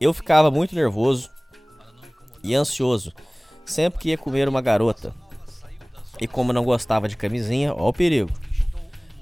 Eu ficava muito nervoso e ansioso sempre que ia comer uma garota. E como não gostava de camisinha, ó o perigo.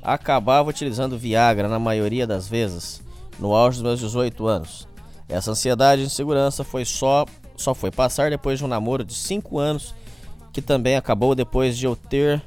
Acabava utilizando Viagra na maioria das vezes, no auge dos meus 18 anos. Essa ansiedade e insegurança foi só, só foi passar depois de um namoro de 5 anos, que também acabou depois de eu ter.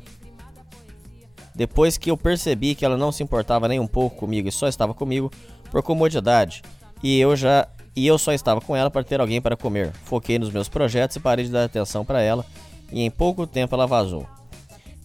Depois que eu percebi que ela não se importava nem um pouco comigo e só estava comigo por comodidade, e eu já e eu só estava com ela para ter alguém para comer. Foquei nos meus projetos e parei de dar atenção para ela, e em pouco tempo ela vazou.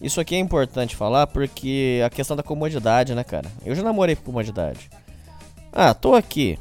Isso aqui é importante falar porque a questão da comodidade, né, cara? Eu já namorei por comodidade. Ah, tô aqui.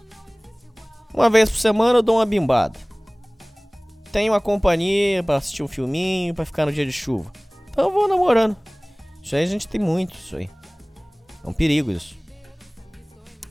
Uma vez por semana eu dou uma bimbada. Tenho uma companhia pra assistir um filminho, pra ficar no dia de chuva. Então eu vou namorando. Isso aí a gente tem muito, isso aí. É um perigo isso.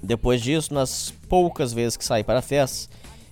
Depois disso, nas poucas vezes que saí para festas,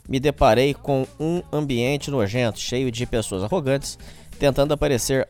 me deparei com um ambiente nojento, cheio de pessoas arrogantes, tentando aparecer,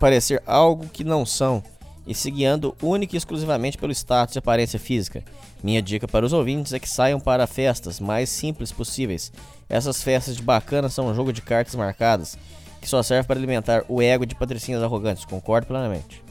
parecer algo que não são e se guiando única e exclusivamente pelo status e aparência física. Minha dica para os ouvintes é que saiam para festas mais simples possíveis. Essas festas de bacana são um jogo de cartas marcadas que só serve para alimentar o ego de patricinhas arrogantes, concordo plenamente.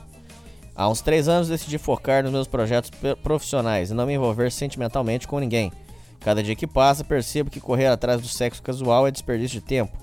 Há uns três anos decidi focar nos meus projetos profissionais e não me envolver sentimentalmente com ninguém. Cada dia que passa, percebo que correr atrás do sexo casual é desperdício de tempo.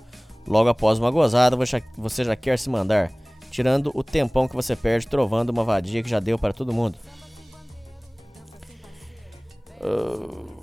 Logo após uma gozada, você já- quer se mandar, tirando o tempão que você perde trovando uma vadia que já deu para todo mundo. Ah,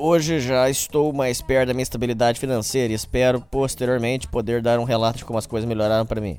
Hoje já estou mais perto da minha estabilidade financeira e espero posteriormente poder dar um relato de como as coisas melhoraram para mim.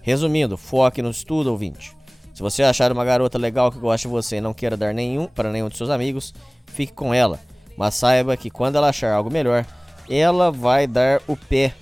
Resumindo, foque no estudo, ouvinte. Se você achar uma garota legal que goste de você e não queira dar nenhum para nenhum de seus amigos, fique com ela. Mas saiba que quando ela achar algo melhor, ela vai dar o pé.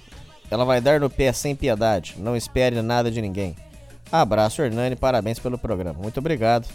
Ela vai dar no pé sem piedade. Não espere nada de ninguém. Abraço, Hernani. Parabéns pelo programa. Muito obrigado.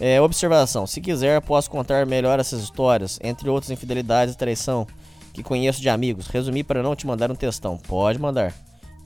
É, observação: se quiser, posso contar melhor essas histórias, entre outras infidelidades e traição que conheço de amigos. Resumi para não te mandar um textão. Pode mandar.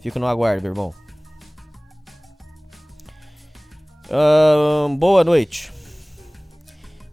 Fico no aguardo, meu irmão. Boa noite.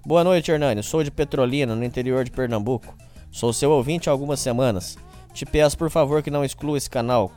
Boa noite, Hernani. Sou de Petrolina, no interior de Pernambuco. Sou seu ouvinte há algumas semanas. Te peço, por favor, que não exclua esse canal.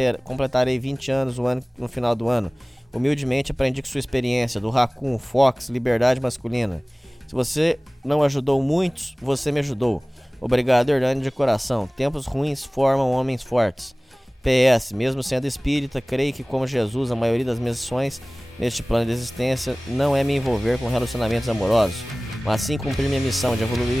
Completarei 20 anos no, ano- no final do ano. Humildemente aprendi com sua experiência do Raccoon, Fox, Liberdade Masculina. Se você não ajudou muitos, você me ajudou. Obrigado, Hernani, de coração. Tempos ruins formam homens fortes. PS, mesmo sendo espírita, creio que, como Jesus, a maioria das minhas ações neste plano de existência não é me envolver com relacionamentos amorosos, mas sim cumprir minha missão de evoluir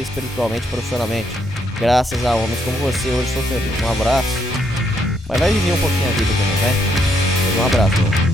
espiritualmente e profissionalmente. Graças a homens como você, hoje sou feliz. Um abraço. Mas vai viver um pouquinho a vida também? Mas Um abraço.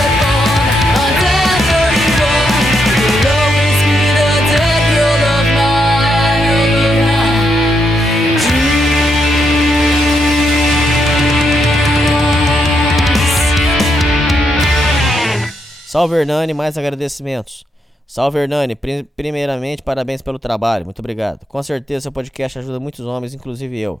Salve Hernani, mais agradecimentos. Salve Hernani, Pri- primeiramente parabéns pelo trabalho, muito obrigado. Com certeza seu podcast ajuda muitos homens, inclusive eu.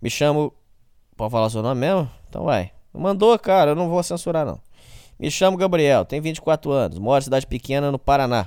Me chamo. Pode falar seu nome mesmo? Então vai. Mandou, cara, eu não vou censurar não. Me chamo Gabriel, tenho 24 anos, moro em cidade pequena no Paraná.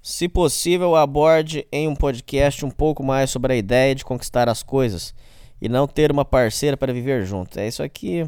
Se possível, aborde em um podcast um pouco mais sobre a ideia de conquistar as coisas e não ter uma parceira para viver junto. É isso aqui.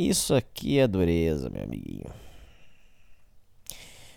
Isso aqui é dureza, meu amiguinho.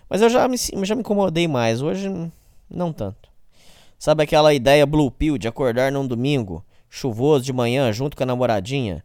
Mas eu já me, já me incomodei mais, hoje não tanto. Sabe aquela ideia blue pill de acordar num domingo, chuvoso de manhã, junto com a namoradinha?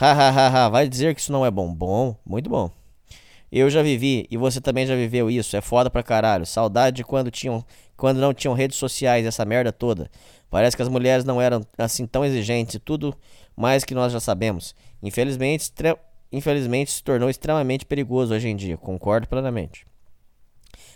Ha ha ha ha, vai dizer que isso não é bom. Bom, muito bom. Eu já vivi, e você também já viveu isso, é foda pra caralho. Saudade de quando tinham, quando não tinham redes sociais, essa merda toda. Parece que as mulheres não eram assim tão exigentes e tudo mais que nós já sabemos. Infelizmente, infelizmente se tornou extremamente perigoso hoje em dia, concordo plenamente.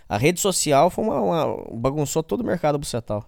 A rede social foi uma, uma- bagunçou todo o mercado bucetal.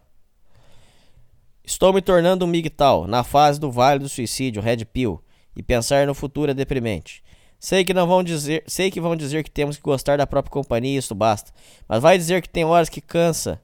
Estou me tornando um migtal, na fase do vale do suicídio, red pill, e pensar no futuro é deprimente. Sei que não vão dizer, sei que vão dizer que temos que gostar da própria companhia, isso basta. Mas vai dizer que tem horas que cansa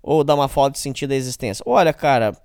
ou dá uma falta de sentido à existência. Olha, cara,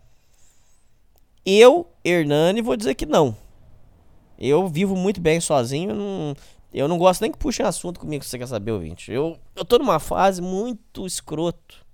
eu, Hernani, vou dizer que não. Eu vivo muito bem sozinho, eu não, eu não gosto nem que puxem assunto comigo se você quer saber, ouvinte. Eu, eu tô numa fase muito escroto.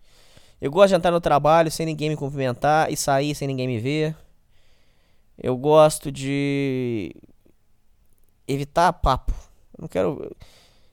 Eu gosto de entrar no trabalho sem ninguém me cumprimentar e sair sem ninguém me ver. Eu gosto de evitar papo. Eu não quero.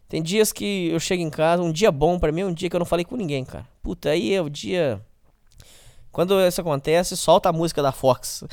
Tem dias que eu chego em casa, um dia bom pra mim é um dia que eu não falei com ninguém, cara. Puta, aí é o dia. Quando isso acontece, solta a música da Fox.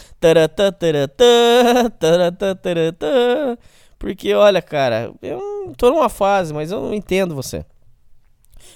Porque, olha, cara, eu tô numa fase, mas eu não entendo você.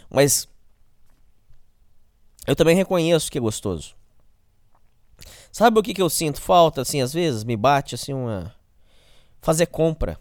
Mas eu também reconheço que é gostoso. Sabe o que, que eu sinto falta, assim, às vezes? Me bate, assim, uma. Fazer compra.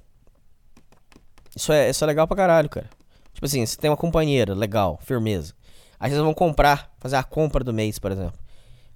Isso é, isso é legal pra caralho, cara. Tipo assim, você tem uma companheira, legal, firmeza. Aí vocês vão comprar, fazer a compra do mês, por exemplo.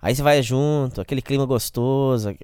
Aí você vai junto, aquele clima gostoso.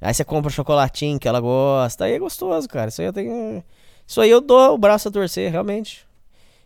Aí você compra o chocolatinho que ela gosta. Aí é gostoso, cara. Isso aí eu tenho. Isso aí eu dou o braço a torcer, realmente.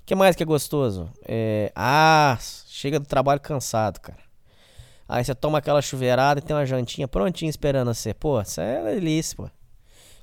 O que mais que é gostoso? É... Ah, chega do trabalho cansado, cara. Aí você toma aquela chuveirada e tem uma jantinha prontinha esperando você. Pô, isso é delícia, pô.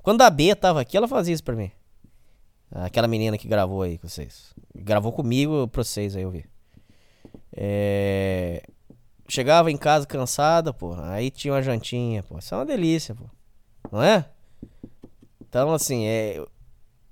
Quando a B tava aqui, ela fazia isso pra mim. Aquela menina que gravou aí com vocês. Gravou comigo pra vocês aí, eu vi. É... Chegava em casa cansada, pô. Aí tinha uma jantinha, pô. Isso é uma delícia, pô. Não é? Então, assim, é...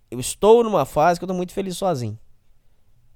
eu estou numa fase que eu tô muito feliz sozinho.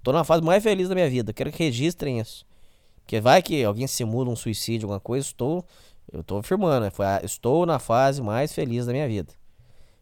Tô numa fase mais feliz da minha vida. Quero que registrem isso. Porque vai que alguém simula um suicídio, alguma coisa, estou. Eu tô afirmando, né? Estou na fase mais feliz da minha vida.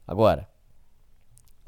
Agora,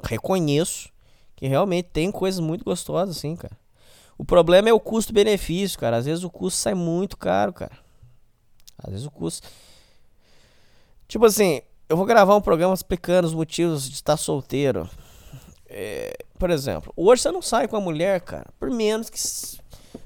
reconheço que realmente tem coisas muito gostosas, assim, cara. O problema é o custo-benefício, cara. Às vezes o custo sai muito caro, cara. Às vezes o custo. Tipo assim, eu vou gravar um programa explicando os motivos de estar solteiro. É, por exemplo, hoje você não sai com a mulher, cara, por menos que.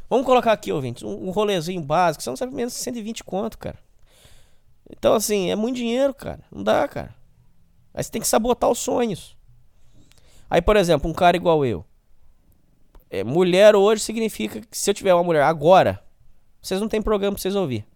Vamos colocar aqui, ouvintes, um, rolezinho básico, você não sai por menos que 120 conto, cara. Então, assim, é muito dinheiro, cara. Não dá, cara. Aí você tem que sabotar os sonhos. Aí, por exemplo, um cara igual eu. É, mulher hoje significa que se eu tiver uma mulher agora, vocês não tem programa pra vocês ouvir.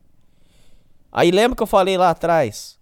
Aí lembra que eu falei lá atrás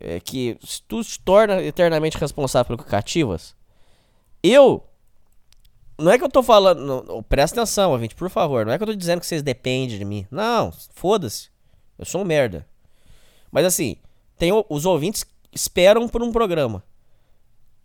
é, que se tu se torna eternamente responsável pelo cativas, eu. Não é que eu tô falando. não, presta atenção, ouvinte, por favor. Não é que eu tô dizendo que vocês dependem de mim. Não, foda-se. Eu sou um merda. Mas assim, tem os ouvintes esperam por um programa.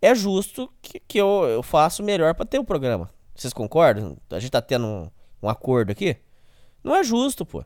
É justo que, que eu, eu faça o melhor pra ter o programa. Vocês concordam? A gente tá tendo um, um acordo aqui? Não é justo, pô.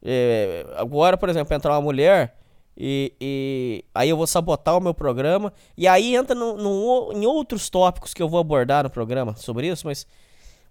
É, agora, por exemplo, entrar uma mulher e, e aí eu vou sabotar o meu programa. E aí entra no, no- em outros tópicos que eu vou abordar no programa sobre isso, mas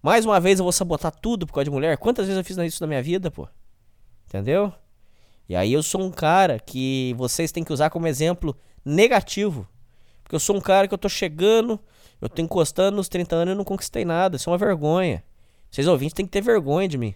mais uma vez eu vou sabotar tudo por causa de mulher. Quantas vezes eu fiz isso na minha vida, pô? Entendeu? E aí eu sou um cara que vocês têm que usar como exemplo negativo. Porque eu sou um cara que eu tô chegando, eu tô encostando nos 30 anos e não conquistei nada. Isso é uma vergonha. Vocês ouvintes têm que ter vergonha de mim.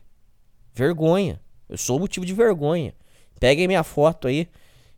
Vergonha. Eu sou motivo de vergonha. Peguem minha foto aí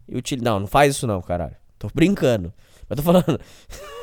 e util... Não, não faz isso não, caralho. Tô brincando. Mas tô falando.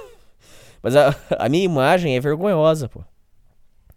Mas a, a minha imagem é vergonhosa, pô.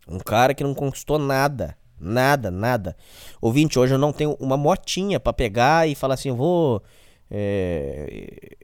Um cara que não conquistou nada. Nada, nada. Ouvinte, hoje eu não tenho uma motinha pra pegar e falar assim, eu vou é,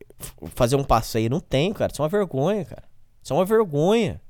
fazer um passeio. Não tenho, cara. Isso é uma vergonha, cara. Isso é uma vergonha.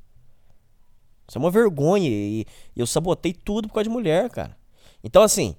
Isso é uma vergonha. E, eu sabotei tudo por causa de mulher, cara. Então, assim.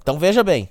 Então veja bem.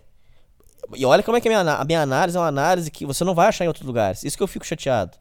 E olha como é que a minha, a minha análise é uma análise que você não vai achar em outros lugares. Isso que eu fico chateado.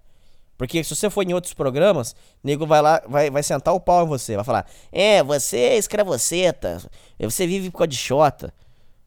Porque se você for em outros programas, nego vai lá, vai, vai sentar o pau em você. Vai falar, é, você é escravoceta. Você vive por causa de xota.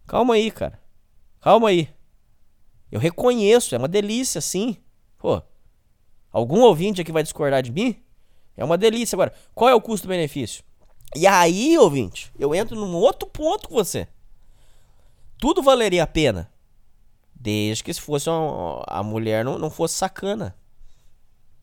Calma aí, cara. Calma aí. Eu reconheço, é uma delícia, sim. Pô, algum ouvinte aqui vai discordar de mim? É uma delícia. Agora, qual é o custo-benefício? E aí, ouvinte, eu entro num outro ponto com você. Tudo valeria a pena. Desde que se fosse uma- a mulher não, não fosse sacana.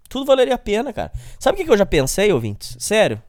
Tudo valeria a pena, cara. Sabe o que eu já pensei, ouvintes? Sério.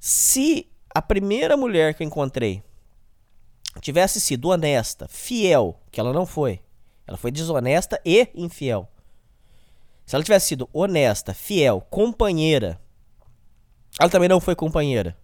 Se a primeira mulher que eu encontrei tivesse sido honesta, fiel, que ela não foi. Ela foi desonesta e infiel. Se ela tivesse sido honesta, fiel, companheira, ela também não foi companheira.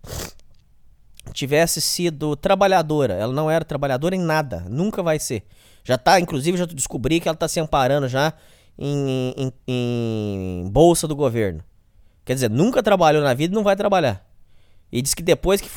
Tivesse sido trabalhadora, ela não era trabalhadora em nada, nunca vai ser. Já tá, inclusive, já descobri que ela tá se amparando já em, em- em bolsa do governo. Quer dizer, nunca trabalhou na vida e não vai trabalhar. E diz que depois que.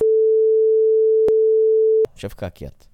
Deixa eu ficar quieto.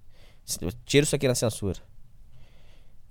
Eu Tiro isso aqui na censura.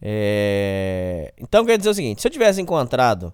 É, Então quer dizer o seguinte: se eu tivesse encontrado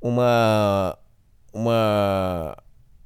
uma. Uma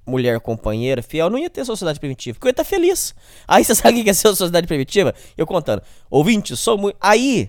mulher companheira fiel, não ia ter sociedade primitiva, porque eu ia estar feliz. Aí você sabe o que é ser sociedade primitiva? Eu contando. Ouvinte, sou muito. Aí,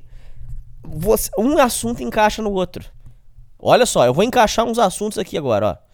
você- um assunto encaixa no outro. Olha só, eu vou encaixar uns assuntos aqui agora, ó.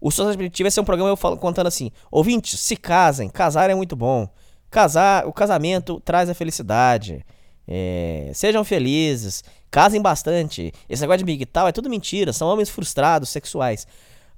O Sociedade Primitiva vai ser um programa eu falo, contando assim: ouvintes, se casem, casar é muito bom. Casar, o casamento traz a felicidade. É, sejam felizes, casem bastante. Esse negócio de big tal é tudo mentira, são homens frustrados, sexuais.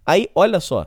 Aí, olha só,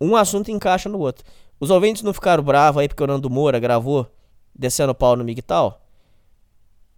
um assunto encaixa no outro. Os ouvintes não ficaram bravos aí porque o Nando Moura gravou descendo o pau no Migtal?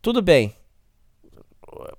Tudo bem.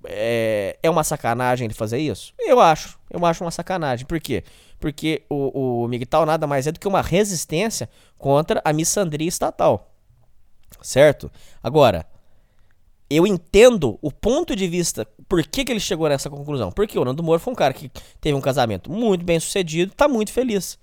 É, é uma sacanagem ele fazer isso? Eu acho. Eu acho uma sacanagem. Por quê? Porque o, o Migtal nada mais é do que uma resistência contra a missandria estatal. Certo? Agora, eu entendo o ponto de vista, por que, que ele chegou nessa conclusão. Porque o Nando Moura foi um cara que teve um casamento muito bem sucedido, tá muito feliz.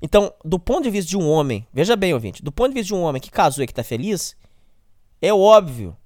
Então, do ponto de vista de um homem, veja bem, ouvinte, do ponto de vista de um homem que casou e que tá feliz, é óbvio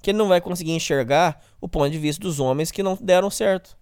que ele não vai conseguir enxergar o ponto de vista dos homens que não deram certo.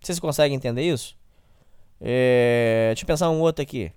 Vocês conseguem entender isso? É, deixa eu pensar um outro aqui.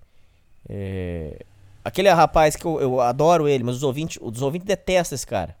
É, aquele rapaz que eu, eu adoro ele, mas os ouvintes, os ouvintes detestam esse cara.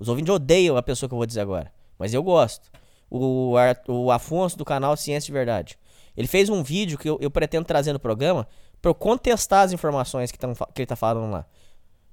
Os ouvintes odeiam a pessoa que eu vou dizer agora. Mas eu gosto. O, o Afonso do canal Ciência de Verdade. Ele fez um vídeo que eu, eu pretendo trazer no programa para eu contestar as informações que, tão, que ele tá falando lá.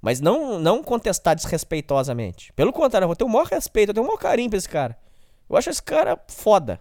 Mas não, não contestar desrespeitosamente. Pelo contrário, eu vou ter o maior respeito, eu tenho o maior carinho pra esse cara. Eu acho esse cara foda.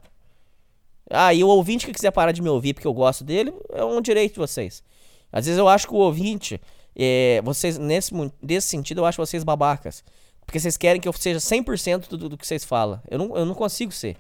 Ah, e o ouvinte que quiser parar de me ouvir porque eu gosto dele, é um direito de vocês. Às vezes eu acho que o ouvinte, é, vocês, nesse, nesse sentido, eu acho vocês babacas. Porque vocês querem que eu seja 100% do, do que vocês falam. Eu não, eu não consigo ser.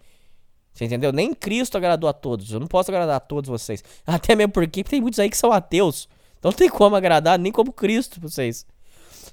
Você entendeu? Nem Cristo agradou a todos. Eu não posso agradar a todos vocês. Até mesmo porque tem muitos aí que são ateus. Então não tem como agradar nem como Cristo vocês.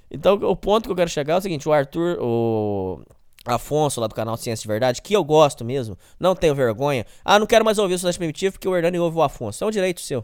Então o ponto que eu quero chegar é o seguinte: o Arthur, o Afonso lá do canal Ciência de Verdade, que eu gosto mesmo, não tenho vergonha. Ah, não quero mais ouvir o Sociedade Primitiva porque o Hernani ouve o Afonso. É um direito seu.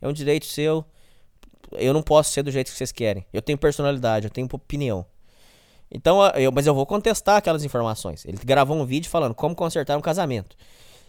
É um direito seu. Eu não posso ser do jeito que vocês querem. Eu tenho personalidade, eu tenho opinião. Então, eu, mas eu vou contestar aquelas informações. Ele gravou um vídeo falando como consertar um casamento.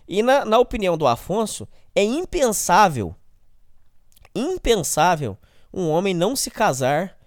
E na, na opinião do Afonso, é impensável, impensável um homem não se casar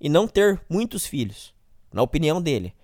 e não ter muitos filhos. Na opinião dele.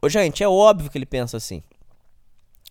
Ô, gente, é óbvio que ele pensa assim.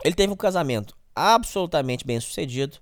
Ele teve um casamento absolutamente bem sucedido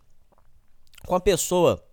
com a pessoa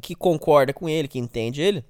que concorda com ele, que entende ele,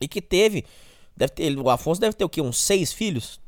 e que teve. Deve ter, ele- o Afonso deve ter o quê? Uns seis filhos?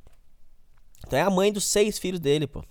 Então é a mãe dos seis filhos dele, pô.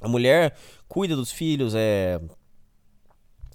A mulher cuida dos filhos, é.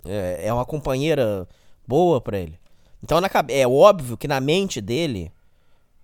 É, é uma companheira boa pra ele. Então na é óbvio que na mente dele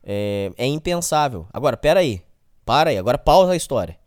é, é impensável. Agora, pera aí. Para aí, agora pausa a história.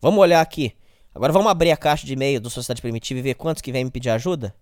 Vamos olhar aqui. Agora vamos abrir a caixa de e-mail do Sociedade Primitiva e ver quantos que vem me pedir ajuda?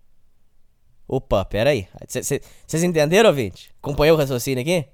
Opa, pera aí. Vocês entenderam, ouvinte? Acompanhou o raciocínio aqui?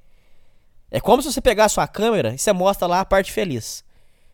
É como se você pegar a sua câmera e você mostra lá a parte feliz.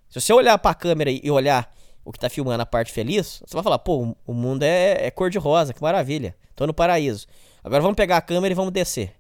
Se você olhar pra câmera e olhar o que tá filmando a parte feliz, você vai falar, pô, o mundo é, é cor de rosa, que maravilha. Tô no paraíso. Agora vamos pegar a câmera e vamos descer.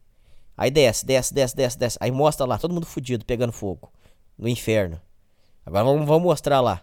Aí desce, desce, desce, desce, desce. Aí mostra lá, todo mundo fudido, pegando fogo. No inferno. Agora vamos, vamos mostrar lá.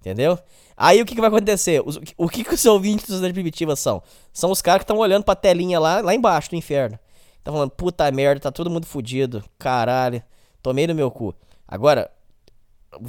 Entendeu? Aí o que, que vai acontecer? Os, o que, que os ouvintes da primitiva são? São os caras que estão olhando pra telinha lá, lá embaixo do inferno. Tá falando, puta merda, tá todo mundo fudido. Caralho. Tomei no meu cu. Agora,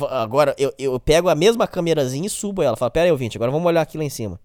agora eu, eu pego a mesma câmerazinha e subo ela. Falo, pera aí, ouvinte, agora vamos olhar aqui lá em cima.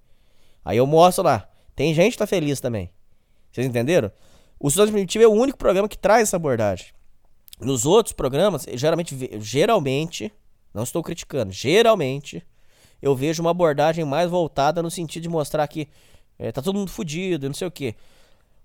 Aí eu mostro lá. Tem gente que tá feliz também. Vocês entenderam? O Sociedade Primitiva é o único programa que traz essa abordagem. Nos outros programas, geralmente, geralmente, não estou criticando, geralmente, eu vejo uma abordagem mais voltada no sentido de mostrar que é, tá todo mundo fudido, não sei o que.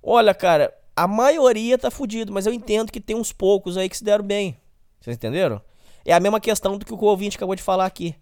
Olha, cara, a maioria tá fudido, mas eu entendo que tem uns poucos aí que se deram bem. Vocês entenderam? É a mesma questão do que o ouvinte acabou de falar aqui.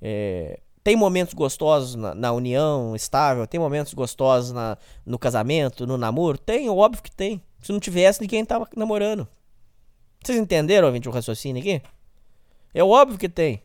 É, tem momentos gostosos na, na, união estável, tem momentos gostosos na, no casamento, no namoro? Tem, óbvio que tem. Se não tivesse, ninguém tava namorando. Vocês entenderam, ouvinte, o raciocínio aqui? É óbvio que tem.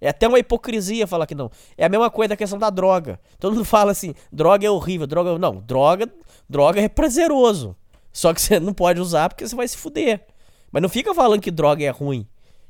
É até uma hipocrisia falar que não. É a mesma coisa da questão da droga. Todo mundo fala assim, droga é horrível, droga. Não, droga, droga é prazeroso. Só que você não pode usar porque você vai se fuder. Mas não fica falando que droga é ruim.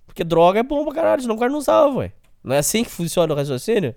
Porque droga é bom pra caralho, senão o cara não usava, ué. Não é assim que funciona o raciocínio?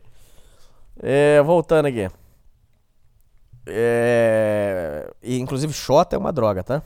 É, voltando aqui. É, inclusive, Xota é uma droga, tá?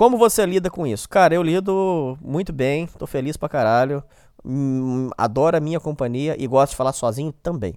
Como você lida com isso? Cara, eu lido muito bem, tô feliz pra caralho. Hum, adoro a minha companhia e gosto de falar sozinho também.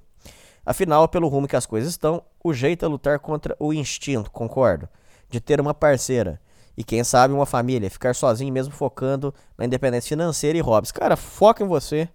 Afinal, pelo rumo que as coisas estão, o jeito é lutar contra o instinto, concordo, de ter uma parceira e quem sabe uma família, ficar sozinho mesmo focando na independência financeira e hobbies. Cara, foca em você,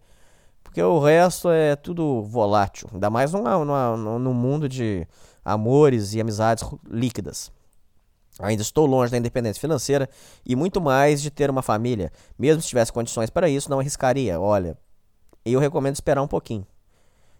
porque o resto é tudo volátil, ainda mais no, no mundo de amores e amizades líquidas. Ainda estou longe da independência financeira e muito mais de ter uma família. Mesmo se tivesse condições para isso, não arriscaria. Olha, eu recomendo esperar um pouquinho.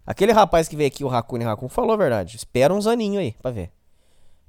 Aquele rapaz que veio aqui, o Raccoon Raccoon, falou a verdade. Espera uns aninhos aí pra ver.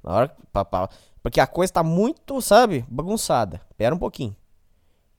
Na hora, pra, pra, porque a coisa tá muito, sabe, bagunçada. Espera um pouquinho.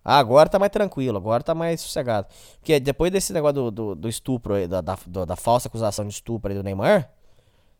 Ah, agora tá mais tranquilo, agora tá mais sossegado. Porque depois desse negócio do, do, do estupro, aí, da, da, da, falsa acusação de estupro aí do Neymar,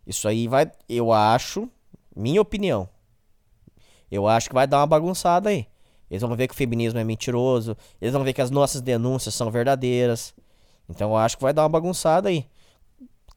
isso aí vai, eu acho, minha opinião, eu acho que vai dar uma bagunçada aí. Eles vão ver que o feminismo é mentiroso. Eles vão ver que as nossas denúncias são verdadeiras. Então eu acho que vai dar uma bagunçada aí.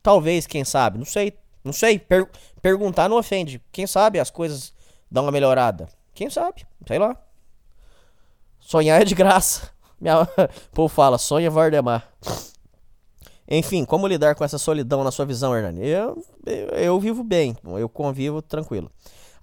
Talvez, quem sabe, não sei. Não sei. Per perguntar não ofende. Quem sabe as coisas dão uma melhorada. Quem sabe? Sei lá. Sonhar é de graça. Minha... Povo fala, sonha Vardemar. Enfim, como lidar com essa solidão na sua visão, Hernani? Eu, eu, eu vivo bem, eu convivo tranquilo.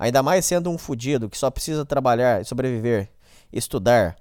Ainda mais sendo um fudido que só precisa trabalhar, sobreviver, estudar,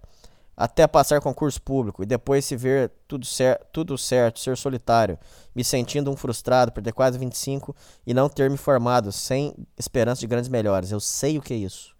até passar concurso público e depois se ver tudo, cer tudo certo, ser solitário, me sentindo um frustrado por ter quase 25 e não ter me formado sem esperança de grandes melhores. Eu sei o que é isso.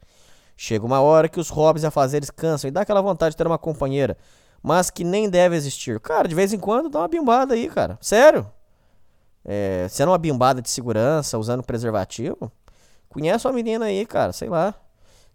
Chega uma hora que os hobbies e afazeres cansam e dá aquela vontade de ter uma companheira, mas que nem deve existir. Cara, de vez em quando dá uma bimbada aí, cara. Sério. É, sendo uma bimbada de segurança, usando preservativo, Conhece uma menina aí, cara, sei lá.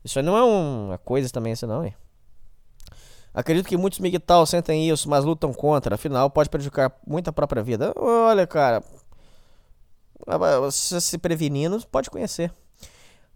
Isso aí não é uma coisa também, isso não, hein? Acredito que muitos migtal sentem isso, mas lutam contra. Afinal, pode prejudicar muito a própria vida. Olha, cara. Se, se prevenindo, pode conhecer.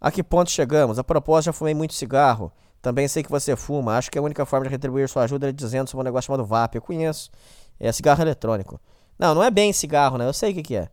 A que ponto chegamos? A propósito, já fumei muito cigarro. Também sei que você fuma. Acho que a única forma de retribuir sua ajuda é dizendo sobre um negócio chamado VAP. Eu conheço. É cigarro eletrônico. Não, não é bem cigarro, né? Eu sei o que, que é.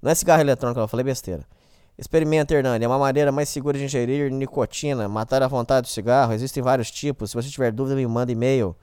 Não é cigarro eletrônico, eu falei besteira. Experimenta, Hernani. É uma maneira mais segura de ingerir nicotina, matar a vontade do cigarro. Existem vários tipos. Se você tiver dúvida, me manda e-mail.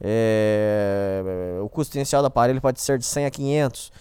É... O custo inicial do aparelho pode ser de 100 a 500.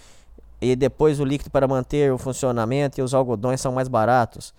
E depois o líquido para manter o funcionamento e os algodões são mais baratos.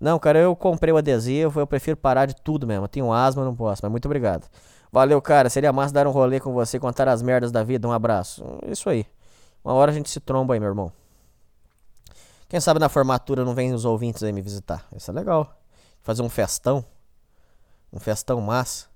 Não, cara, eu comprei o adesivo. Eu prefiro parar de tudo mesmo. Eu tenho asma, não posso. Mas muito obrigado. Valeu, cara. Seria massa dar um rolê com você, contar as merdas da vida. Um abraço. Isso aí. Uma hora a gente se tromba aí, meu irmão. Quem sabe na formatura não vem os ouvintes aí me visitar. Isso é legal. Fazer um festão. Um festão massa.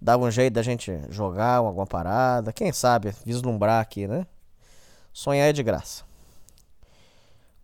dava um jeito da gente jogar alguma parada. Quem sabe vislumbrar aqui, né? Sonhar é de graça.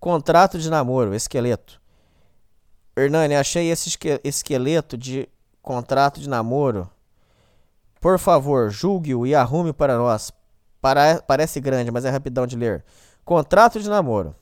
Contrato de namoro, esqueleto. Hernani, achei esse esque- esqueleto de contrato de namoro. Por favor, julgue-o e arrume para nós. Para- parece grande, mas é rapidão de ler. Contrato de namoro.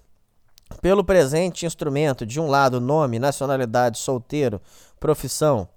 Pelo presente instrumento, de um lado, nome, nacionalidade, solteiro, profissão,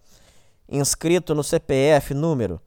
inscrito no CPF, número,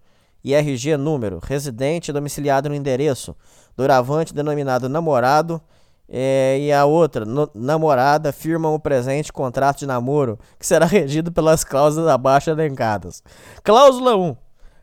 IRG, número, residente domiciliado no endereço, doravante denominado namorado, eh, e a outra, no- namorada, firmam o presente contrato de namoro, que será regido pelas cláusulas abaixo elencadas. Cláusula 1.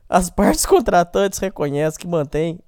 As partes contratantes reconhecem que mantêm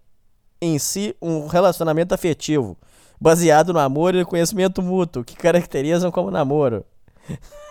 em si um relacionamento afetivo, baseado no amor e no conhecimento mútuo, que caracterizam como namoro.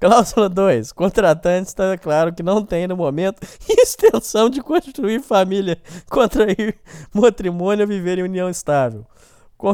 Cláusula 2. Contratante está claro que não tem no momento extensão de constituir família, contrair matrimônio ou viver em união estável.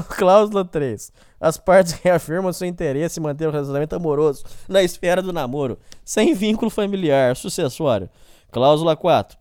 Cláusula 3. As partes reafirmam seu interesse em manter o relacionamento amoroso na esfera do namoro, sem vínculo familiar, sucessório. Cláusula 4.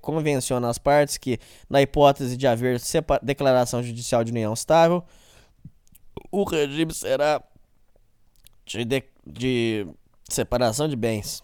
Convenciona as partes que, na hipótese de haver declaração judicial de união estável, o regime será de, de- de separação de bens.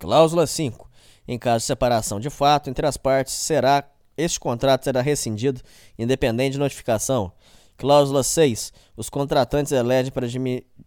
Cláusula 5. Em caso de separação de fato entre as partes, será este contrato será rescindido independente de notificação. Cláusula 6. Os contratantes elegem para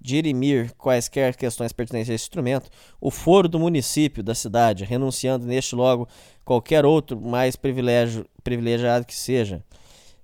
dirimir quaisquer questões pertinentes a esse instrumento o foro do município, da cidade, renunciando neste logo qualquer outro mais privilégio, privilegiado que seja.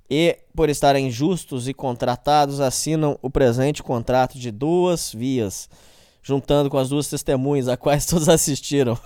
E, por estarem justos e contratados, assinam o presente contrato de duas vias, juntando com as duas testemunhas, a quais todos assistiram.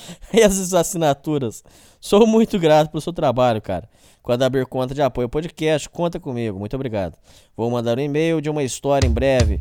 Essas assinaturas. Sou muito grato pelo seu trabalho, cara. Quando abrir conta de apoio ao podcast, conta comigo. Muito obrigado. Vou mandar um e-mail de uma história em breve,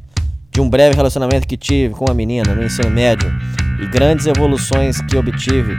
de um breve relacionamento que tive com uma menina no ensino médio e grandes evoluções que obtive.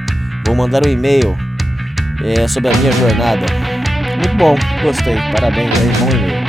Vou mandar um e-mail é, sobre a minha jornada. Muito bom, gostei. Parabéns aí, bom e-mail.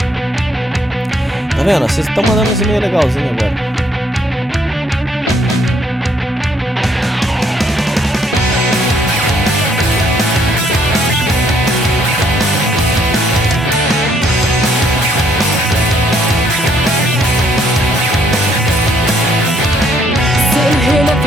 Tá vendo? Vocês estão mandando uns e-mails legalzinhos agora.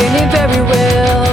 Not feeling very well.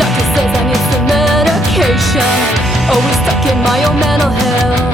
Doctor says I need some medication. Always stuck in my own mental hell.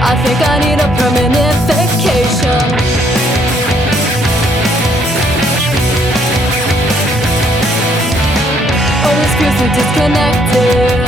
I think I need a permanent vacation. Always feels so disconnected.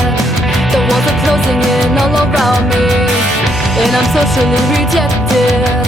The walls are closing in all around me, and I'm socially rejected.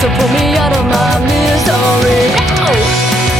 So pull me out of my misery.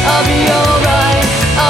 I'll be alright,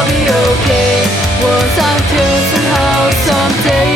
be okay. Once I'm cured somehow, someday,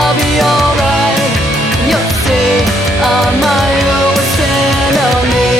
I'll be alright. You'll see, I'm my worst enemy.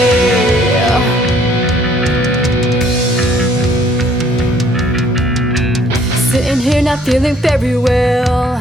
Sitting here not feeling very well.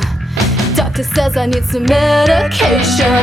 Doctor says I need some medication.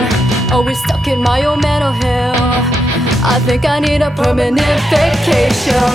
Always stuck in my own mental hell. I think I need a permanent vacation.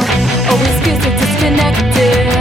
Always so disconnected.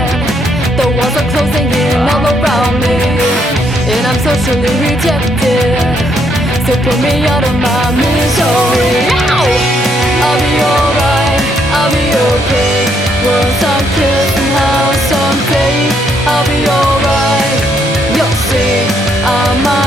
The walls are closing in all around me, and I'm socially rejected. So put me out of my misery. Ow! I'll be alright, I'll be okay. Once I'm cured somehow, someday, I'll be alright. You'll see, I'm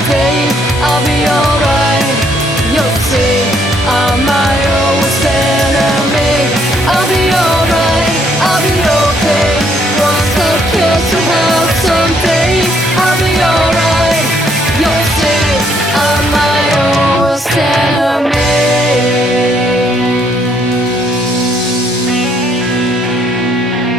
someday I'll be alright. You'll see, I'm my own enemy. I'll be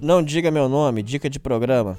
não diga meu nome, dica de programa.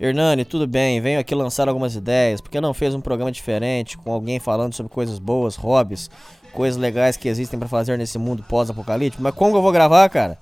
Hernani, tudo bem? Venho aqui lançar algumas ideias. Por que não fez um programa diferente, com alguém falando sobre coisas boas, hobbies, coisas legais que existem pra fazer nesse mundo pós-apocalíptico? Mas como eu vou gravar, cara?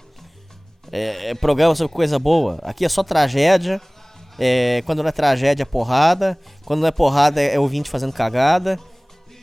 É, é programa sobre coisa boa. Aqui é só tragédia. É, quando não é tragédia, é porrada. Quando não é porrada, é ouvinte fazendo cagada.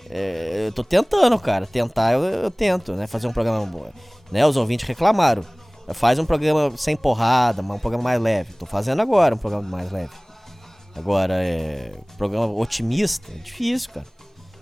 É, eu tô tentando, cara. Tentar, eu, eu tento, né? Fazer um programa bom. Né? Os ouvintes reclamaram. Faz um programa sem porrada, mas um programa mais leve. Tô fazendo agora um programa mais leve. Agora, é. Programa otimista, é difícil, cara.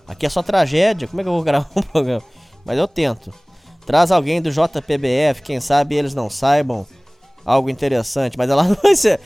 Aqui é só tragédia. Como é que eu vou gravar um programa? Mas eu tento. Traz alguém do JPBF, quem sabe eles não saibam algo interessante. Mas ela não vai ser.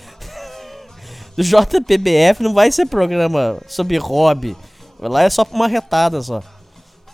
Do JPBF não vai ser programa sobre hobby. Lá é só uma retada só.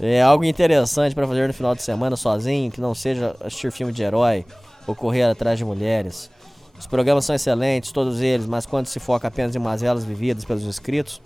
É algo interessante pra fazer no final de semana sozinho, que não seja assistir filme de herói ou correr atrás de mulheres. Os programas são excelentes, todos eles, mas quando se foca apenas em mazelas vividas pelos inscritos,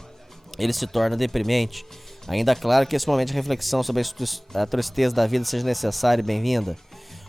ele se torna deprimente. Ainda claro que esse momento de reflexão sobre a tris- a tristeza da vida seja necessária e bem-vinda.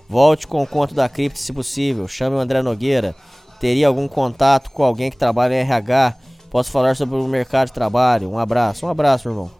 Volte com o conto da cripta se possível. Chame o André Nogueira. Teria algum contato com alguém que trabalha em RH? Posso falar sobre o mercado de trabalho. Um abraço, um abraço, irmão.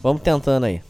Vamos tentando aí.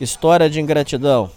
História de ingratidão.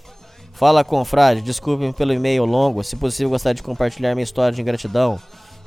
Fala, confrade, desculpe-me pelo e-mail longo. Se possível, gostaria de compartilhar minha história de ingratidão.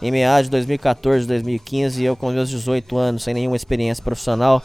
Em meados de 2014 2015, eu com meus 18 anos, sem nenhuma experiência profissional,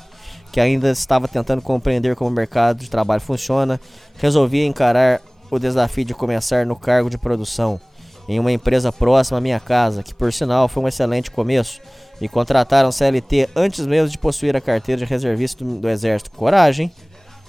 que ainda estava tentando compreender como o mercado de trabalho funciona, resolvi encarar o desafio de começar no cargo de produção em uma empresa próxima à minha casa, que por sinal foi um excelente começo. Me contrataram CLT antes mesmo de possuir a carteira de reservista do, do Exército. Coragem,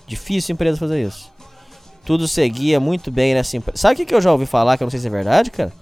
difícil empresa fazer isso. Tudo seguia muito bem nessa empresa. Sabe o que, eu já ouvi falar, que eu não sei se é verdade, cara?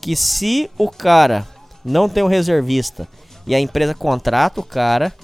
Que se o cara não tem um reservista e a empresa contrata o cara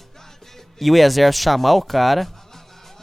e o exército chamar o cara,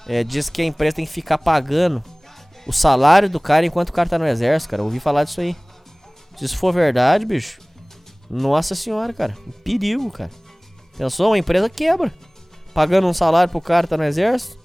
é, diz que a empresa tem que ficar pagando o salário do cara enquanto o cara tá no exército, cara. Eu ouvi falar disso aí. Se isso for verdade, bicho, nossa senhora, cara, um perigo, cara. Pensou? Uma empresa quebra. Pagando um salário pro cara tá no exército,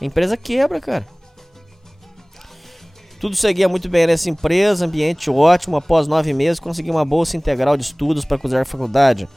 a empresa quebra, cara. Tudo seguia muito bem nessa empresa, ambiente ótimo. Após nove meses, consegui uma bolsa integral de estudos para cursar a faculdade.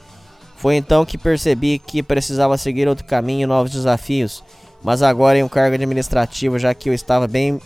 Foi então que percebi que precisava seguir outro caminho e novos desafios. Mas agora em um cargo administrativo, já que eu estava bem.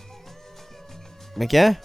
Como é que é?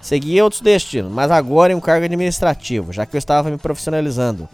Segui outros destinos, mas agora em um cargo administrativo, já que eu estava me profissionalizando.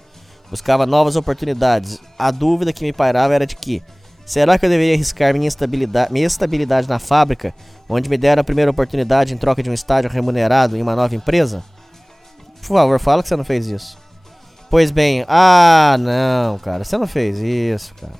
Buscava novas oportunidades. A dúvida que me pairava era de que será que eu deveria arriscar minha estabilidade, minha estabilidade na fábrica, onde me deram a primeira oportunidade em troca de um estágio remunerado em uma nova empresa? Por favor, fala que você não fez isso. Pois bem, ah, não, cara, você não fez isso, cara.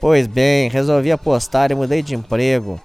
Pois bem, resolvi apostar e mudei de emprego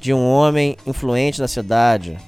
de um homem influente da cidade.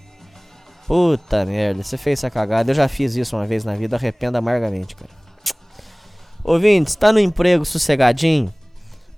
Puta merda, você fez essa cagada. Eu já fiz isso uma vez na vida, arrependo amargamente, cara. Ouvintes, tá no emprego sossegadinho?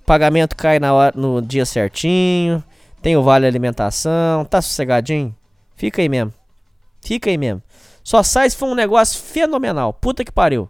Pagamento cai na hora, no dia certinho. Tem o vale alimentação. Tá sossegadinho? Fica aí mesmo. Fica aí mesmo. Só sai se for um negócio fenomenal. Puta que pariu.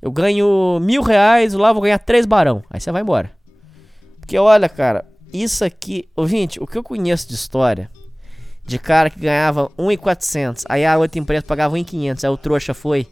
Eu ganho mil reais, lá vou ganhar três barão. Aí você vai embora. Porque olha, cara, isso aqui. Ouvinte, o que eu conheço de história de cara que ganhava 1,400, aí a outra empresa pagava 1,500, aí o trouxa foi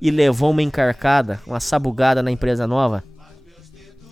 e levou uma encarcada, uma sabugada na empresa nova.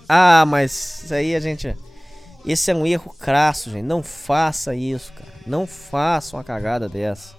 Ah, mas isso aí a gente. Esse é um erro crasso, gente. Não faça isso, cara. Não faça uma cagada dessa.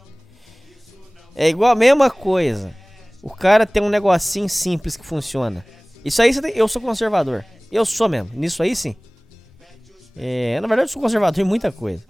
É igual a mesma coisa. O cara tem um negocinho simples que funciona. Isso aí tem- eu sou conservador. Eu sou mesmo. Nisso aí sim. É, na verdade eu sou conservador em muita coisa.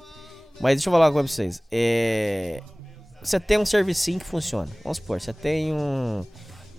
Mas deixa eu falar uma coisa pra vocês. É, você tem um servicinho que funciona. Vamos supor, você tem um.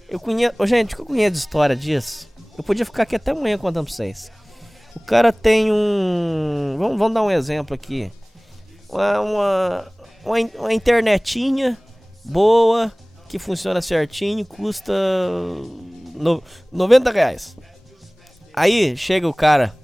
Eu conheço. Gente, o que eu conheço de história disso? Eu podia ficar aqui até amanhã contando pra vocês. O cara tem um. Vamos, vamos dar um exemplo aqui. Uma, uma, uma, uma internetinha boa, que funciona certinho, custa no, 90 reais. Aí chega o cara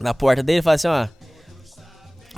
na porta dele e fala assim: ó,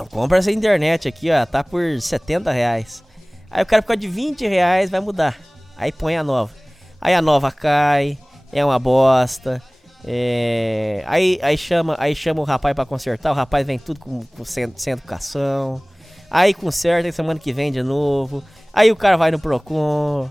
compra essa internet aqui, ó, tá por 70 reais. Aí o cara fica de 20 reais, vai mudar. Aí põe a nova. Aí a nova cai, é uma bosta. é, Aí, aí, chama, aí chama o rapaz pra consertar, o rapaz vem tudo com, com sem, sem educação. Aí conserta, semana que vem de novo. Aí o cara vai no Procon.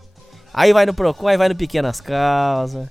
Aí vai no Procon, aí vai no Pequenas Causas.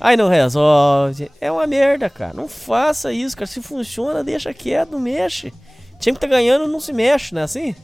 Aí não resolve. É uma merda, cara. Não faça isso, cara. Se funciona, deixa quieto, não mexe. Time que tá ganhando não se mexe, não é assim?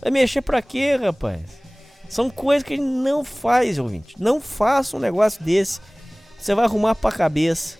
Vai mexer pra quê, rapaz? São coisas que a gente não faz, ouvinte. Não faça um negócio desse. Você vai arrumar pra cabeça.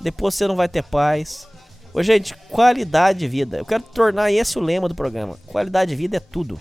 Depois você não vai ter paz. Ô, gente, qualidade de vida. Eu quero tornar esse o lema do programa. Qualidade de vida é tudo.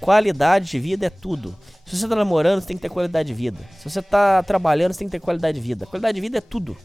Qualidade de vida é tudo. Se você tá namorando, você tem que ter qualidade de vida. Se você tá trabalhando, você tem que ter qualidade de vida. Qualidade de vida é tudo.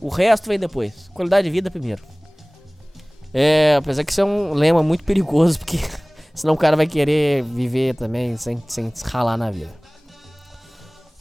O resto vem depois. Qualidade de vida primeiro. É, apesar que isso é um lema muito perigoso, porque senão o cara vai querer viver também sem, sem ralar na vida.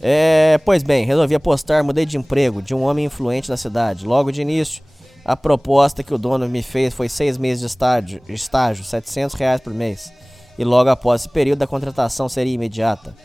É, pois bem, resolvi apostar, mudei de emprego, de um homem influente na cidade. Logo de início, a proposta que o dono me fez foi seis meses de estágio, estágio 700 reais por mês. E logo após esse período, a contratação seria imediata.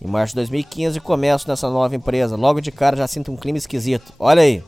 Em março de 2015, começo nessa nova empresa. Logo de cara, já sinto um clima esquisito. Olha aí.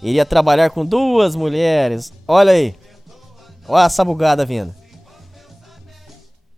Iria trabalhar com duas mulheres. Olha aí. Olha essa bugada vindo.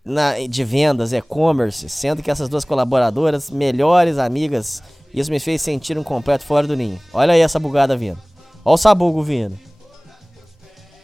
Na, de vendas, e-commerce, sendo que essas duas colaboradoras, melhores amigas, isso me fez sentir um completo fora do ninho. Olha aí essa bugada vindo. Olha o sabugo vindo.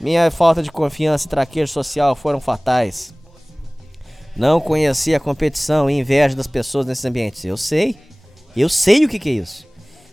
Minha falta de confiança e traquejo social foram fatais. Não conhecia a competição e inveja das pessoas nesses ambientes. Eu sei. Eu sei o que, que é isso.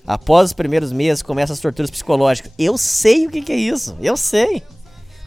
Após os primeiros meses, começam as torturas psicológicas. Eu sei o que, que é isso. Eu sei.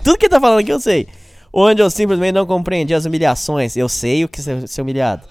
Tudo que ele tá falando aqui eu sei. Onde eu simplesmente não compreendi as humilhações. Eu sei o que ser humilhado.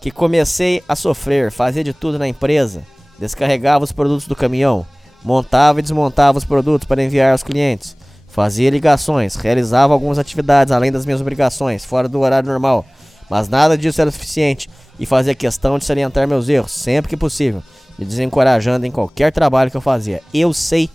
Que comecei a sofrer, fazia de tudo na empresa. Descarregava os produtos do caminhão. Montava e desmontava os produtos para enviar aos clientes. Fazia ligações, realizava algumas atividades além das minhas obrigações, fora do horário normal. Mas nada disso era suficiente e fazia questão de salientar meus erros sempre que possível, me desencorajando em qualquer trabalho que eu fazia. Eu sei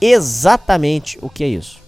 exatamente o que é isso.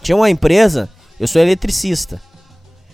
Tinha uma empresa, eu sou eletricista.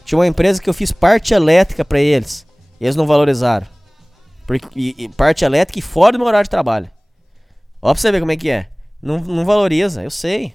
Tinha uma empresa que eu fiz parte elétrica para eles. E eles não valorizaram. Porque, e, parte elétrica e fora do meu horário de trabalho. Ó pra você ver como é que é. Não, não valoriza, eu sei.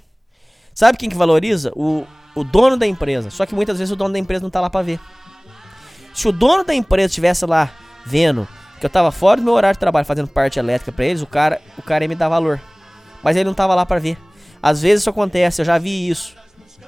Sabe quem que valoriza? O, o dono da empresa. Só que muitas vezes o dono da empresa não tá lá pra ver. Se o dono da empresa estivesse lá vendo que eu tava fora do meu horário de trabalho fazendo parte elétrica pra eles, o cara, o cara ia me dar valor. Mas ele não tava lá pra ver. Às vezes isso acontece, eu já vi isso.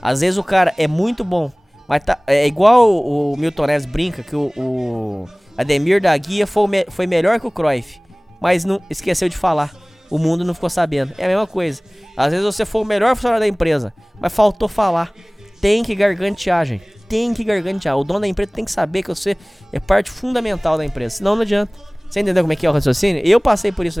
Às vezes o cara é muito bom, mas tá, é igual o, Milton Neves brinca que o, o Ademir da Guia foi, foi melhor que o Cruyff, mas não esqueceu de falar. O mundo não ficou sabendo. É a mesma coisa. Às vezes você foi o melhor funcionário da empresa, mas faltou falar. Tem que gargantear, gente. Tem que gargantear. O dono da empresa tem que saber que você é parte fundamental da empresa. Senão não adianta. Você entendeu como é que é o raciocínio? Eu passei por isso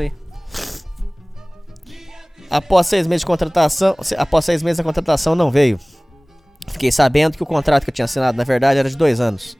aí. Após seis meses de contratação, após seis meses a contratação não veio. Fiquei sabendo que o contrato que eu tinha assinado, na verdade, era de dois anos.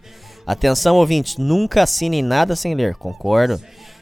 Atenção, ouvintes, nunca assinem nada sem ler, concordo.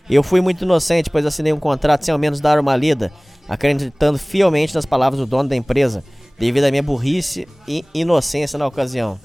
Eu fui muito inocente, pois assinei um contrato sem ao menos dar uma lida, acreditando fielmente nas palavras do dono da empresa, devido à minha burrice e inocência na ocasião.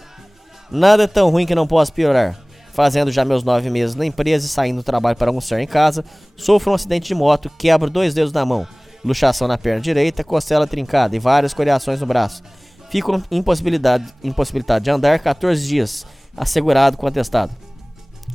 Nada é tão ruim que não possa piorar. Fazendo já meus nove meses na empresa e saindo do trabalho para almoçar em casa, sofro um acidente de moto, quebro dois dedos na mão, luxação na perna direita, costela trincada e várias coriações no braço. Fico impossibilidade, impossibilitado de andar 14 dias, assegurado com atestado.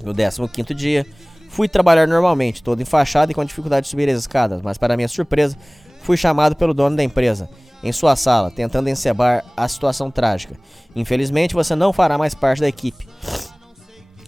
No 15 dia, fui trabalhar normalmente, todo enfaixado e com dificuldade de subir as escadas, mas para minha surpresa, fui chamado pelo dono da empresa, em sua sala, tentando encebar a situação trágica. Infelizmente, você não fará mais parte da equipe.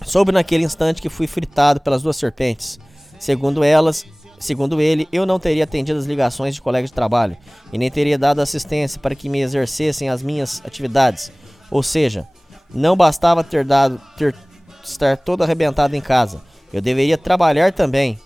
Soube naquele instante que fui fritado pelas duas serpentes. Segundo elas, segundo ele, eu não teria atendido as ligações de colegas de trabalho e nem teria dado assistência para que me exercessem as minhas atividades. Ou seja, não bastava ter dado ter estar todo arrebentado em casa. Eu deveria trabalhar também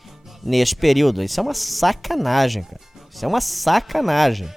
neste período. Isso é uma sacanagem, cara. Isso é uma sacanagem.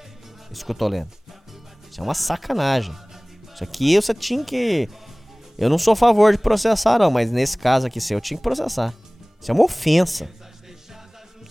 Isso que eu tô lendo. Isso é uma sacanagem. Isso aqui você tinha que. Eu não sou a favor de processar, não, mas nesse caso aqui, eu tinha que processar. Isso é uma ofensa.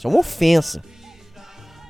Isso é uma ofensa.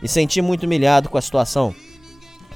Me senti muito humilhado com a situação,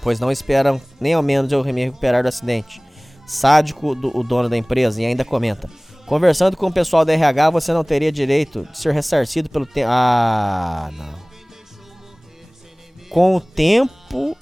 pois não esperam nem ao menos eu me recuperar do acidente. Sádico do, o dono da empresa e ainda comenta: Conversando com o pessoal da RH, você não teria direito de ser ressarcido pelo tempo. Ah, não. Com o tempo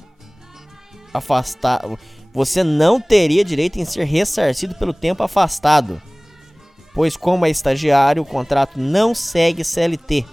afastado. Você não teria direito em ser ressarcido pelo tempo afastado. Pois, como é estagiário, o contrato não segue CLT.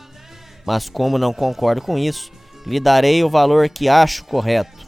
Mas, como não concordo com isso, lhe darei o valor que acho correto.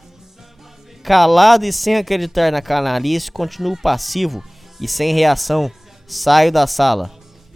Calado e sem acreditar na canalice, continuo passivo e sem reação. Saio da sala.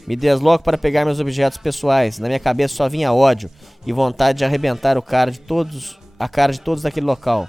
Me desloco para pegar meus objetos pessoais. Na minha cabeça só vinha ódio e vontade de arrebentar o cara de todos, a cara de todos daquele local.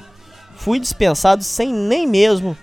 Fui dispensado sem nem mesmo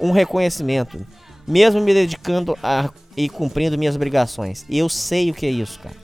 um reconhecimento, mesmo me dedicando a e cumprindo minhas obrigações. Eu sei o que é isso, cara.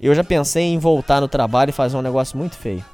Eu já pensei em voltar no trabalho e fazer um negócio muito feio.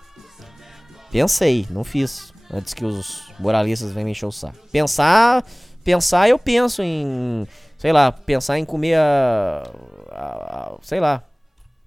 Pensei, não fiz. Antes que os moralistas venham me encher o saco. Pensar, pensar eu penso em, sei lá, pensar em comer a, a, a sei lá,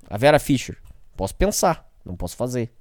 a Vera Fischer. Posso pensar, não posso fazer.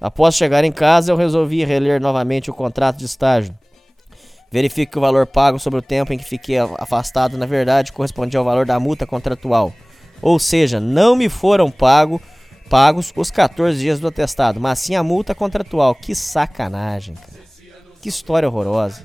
Após chegar em casa, eu resolvi reler novamente o contrato de estágio. Verifique que o valor pago sobre o tempo em que fiquei afastado, na verdade, correspondia ao valor da multa contratual. Ou seja, não me foram pago, pagos os 14 dias do atestado, mas sim a multa contratual. Que sacanagem, cara. Que história horrorosa.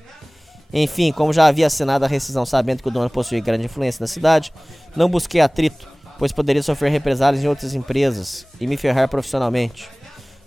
Enfim, como já havia assinado a rescisão sabendo que o dono possuía grande influência na cidade, não busquei atrito, pois poderia sofrer represálias em outras empresas e me ferrar profissionalmente.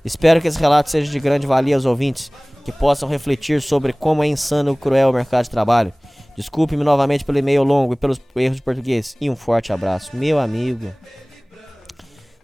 Espero que esse relato seja de grande valia aos ouvintes, que possam refletir sobre como é insano e cruel o mercado de trabalho. Desculpe-me novamente pelo e-mail longo e pelos erros de português. E um forte abraço, meu amigo.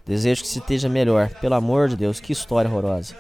Desejo que se esteja melhor. Pelo amor de Deus, que história horrorosa.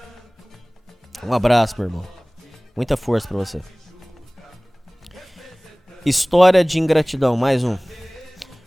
Um abraço, meu irmão. Muita força para você. História de ingratidão, mais um.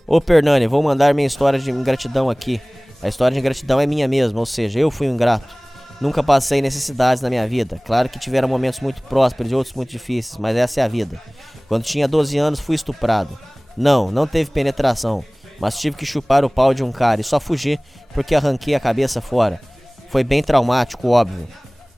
Ô Pernani, vou mandar minha história de ingratidão aqui. A história de ingratidão é minha mesmo, ou seja, eu fui um ingrato. Nunca passei necessidades na minha vida. Claro que tiveram momentos muito prósperos e outros muito difíceis, mas essa é a vida. Quando tinha 12 anos, fui estuprado. Não, não teve penetração, mas tive que chupar o pau de um cara e só fugi porque arranquei a cabeça fora. Foi bem traumático, óbvio.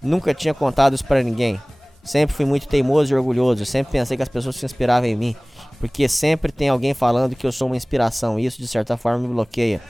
Nunca tinha contado isso para ninguém. Sempre fui muito teimoso e orgulhoso. Sempre pensei que as pessoas se inspiravam em mim. Porque sempre tem alguém falando que eu sou uma inspiração. E isso, de certa forma, me bloqueia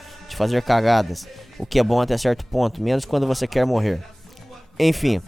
fazer cagadas o que é bom até certo ponto, menos quando você quer morrer. Enfim,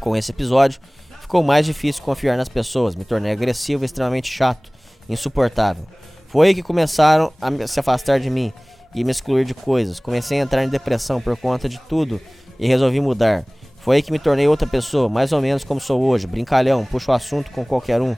com esse episódio, ficou mais difícil confiar nas pessoas, me tornei agressivo, extremamente chato, insuportável. Foi aí que começaram a se afastar de mim e me excluir de coisas. Comecei a entrar em depressão por conta de tudo e resolvi mudar. Foi aí que me tornei outra pessoa, mais ou menos como sou hoje, brincalhão, puxo o assunto com qualquer um.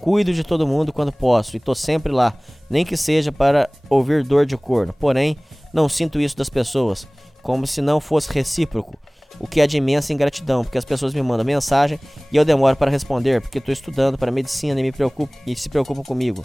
Cuido de todo mundo quando posso e tô sempre lá, nem que seja para ouvir dor de corno. Porém, não sinto isso das pessoas, como se não fosse recíproco, o que é de imensa ingratidão, porque as pessoas me mandam mensagem e eu demoro para responder, porque estou estudando para medicina e me preocupo e se preocupam comigo.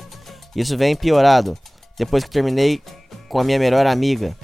Isso vem piorado depois que terminei com a minha melhor amiga.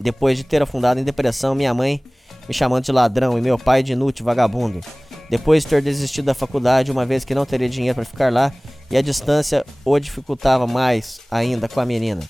Depois de ter afundado em depressão, minha mãe me chamando de ladrão e meu pai de inútil vagabundo. Depois de ter desistido da faculdade, uma vez que não teria dinheiro para ficar lá, e a distância o dificultava mais ainda com a menina.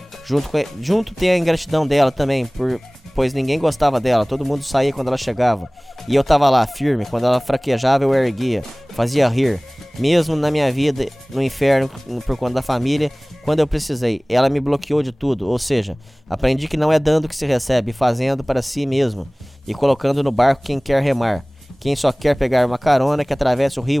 Junto, com, junto tem a ingratidão dela também, por, pois ninguém gostava dela, todo mundo saía quando ela chegava. E eu tava lá, firme, quando ela fraquejava eu erguia, fazia rir. Mesmo na minha vida, no inferno, por conta da família, quando eu precisei. Ela me bloqueou de tudo, ou seja, aprendi que não é dando que se recebe, fazendo para si mesmo e colocando no barco quem quer remar. Quem só quer pegar uma carona que atravessa o rio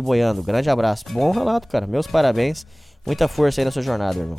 boiando. Grande abraço. Bom relato, cara. Meus parabéns. Muita força aí na sua jornada, irmão.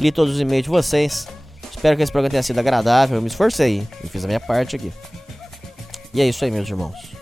Li todos os e-mails de vocês. Espero que esse programa tenha sido agradável. Eu me esforcei. Eu fiz a minha parte aqui. E é isso aí, meus irmãos.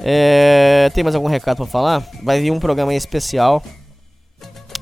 É... Tem mais algum recado pra falar? Vai vir um programa especial.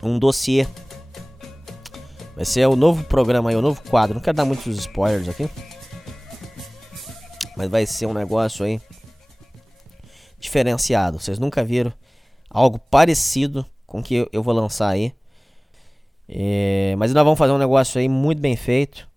Um dossiê. Vai ser o novo programa aí, o novo quadro. Não quero dar muitos spoilers aqui. Mas vai ser um negócio aí diferenciado. Vocês nunca viram algo parecido com o que eu vou lançar aí. É, mas nós vamos fazer um negócio aí muito bem feito.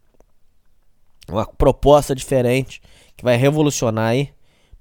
uma proposta diferente que vai revolucionar aí.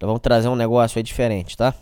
Nós vamos trazer um negócio aí diferente, tá?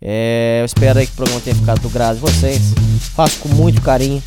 É, eu espero aí que o programa tenha ficado do grado de vocês. Faço com muito carinho,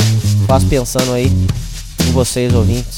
faço pensando aí em vocês, ouvintes.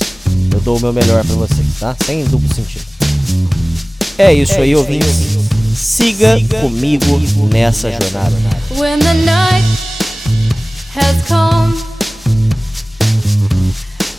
Eu dou o meu melhor pra vocês, tá? Sem duplo sentido. É isso aí, ouvintes. Siga comigo nessa jornada. When the night has come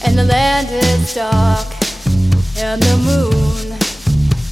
and the land is dark and the moon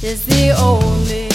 is the only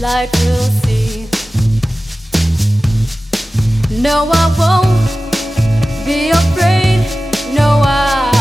light we'll see. No, I won't be afraid. No, I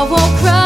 I won't cry.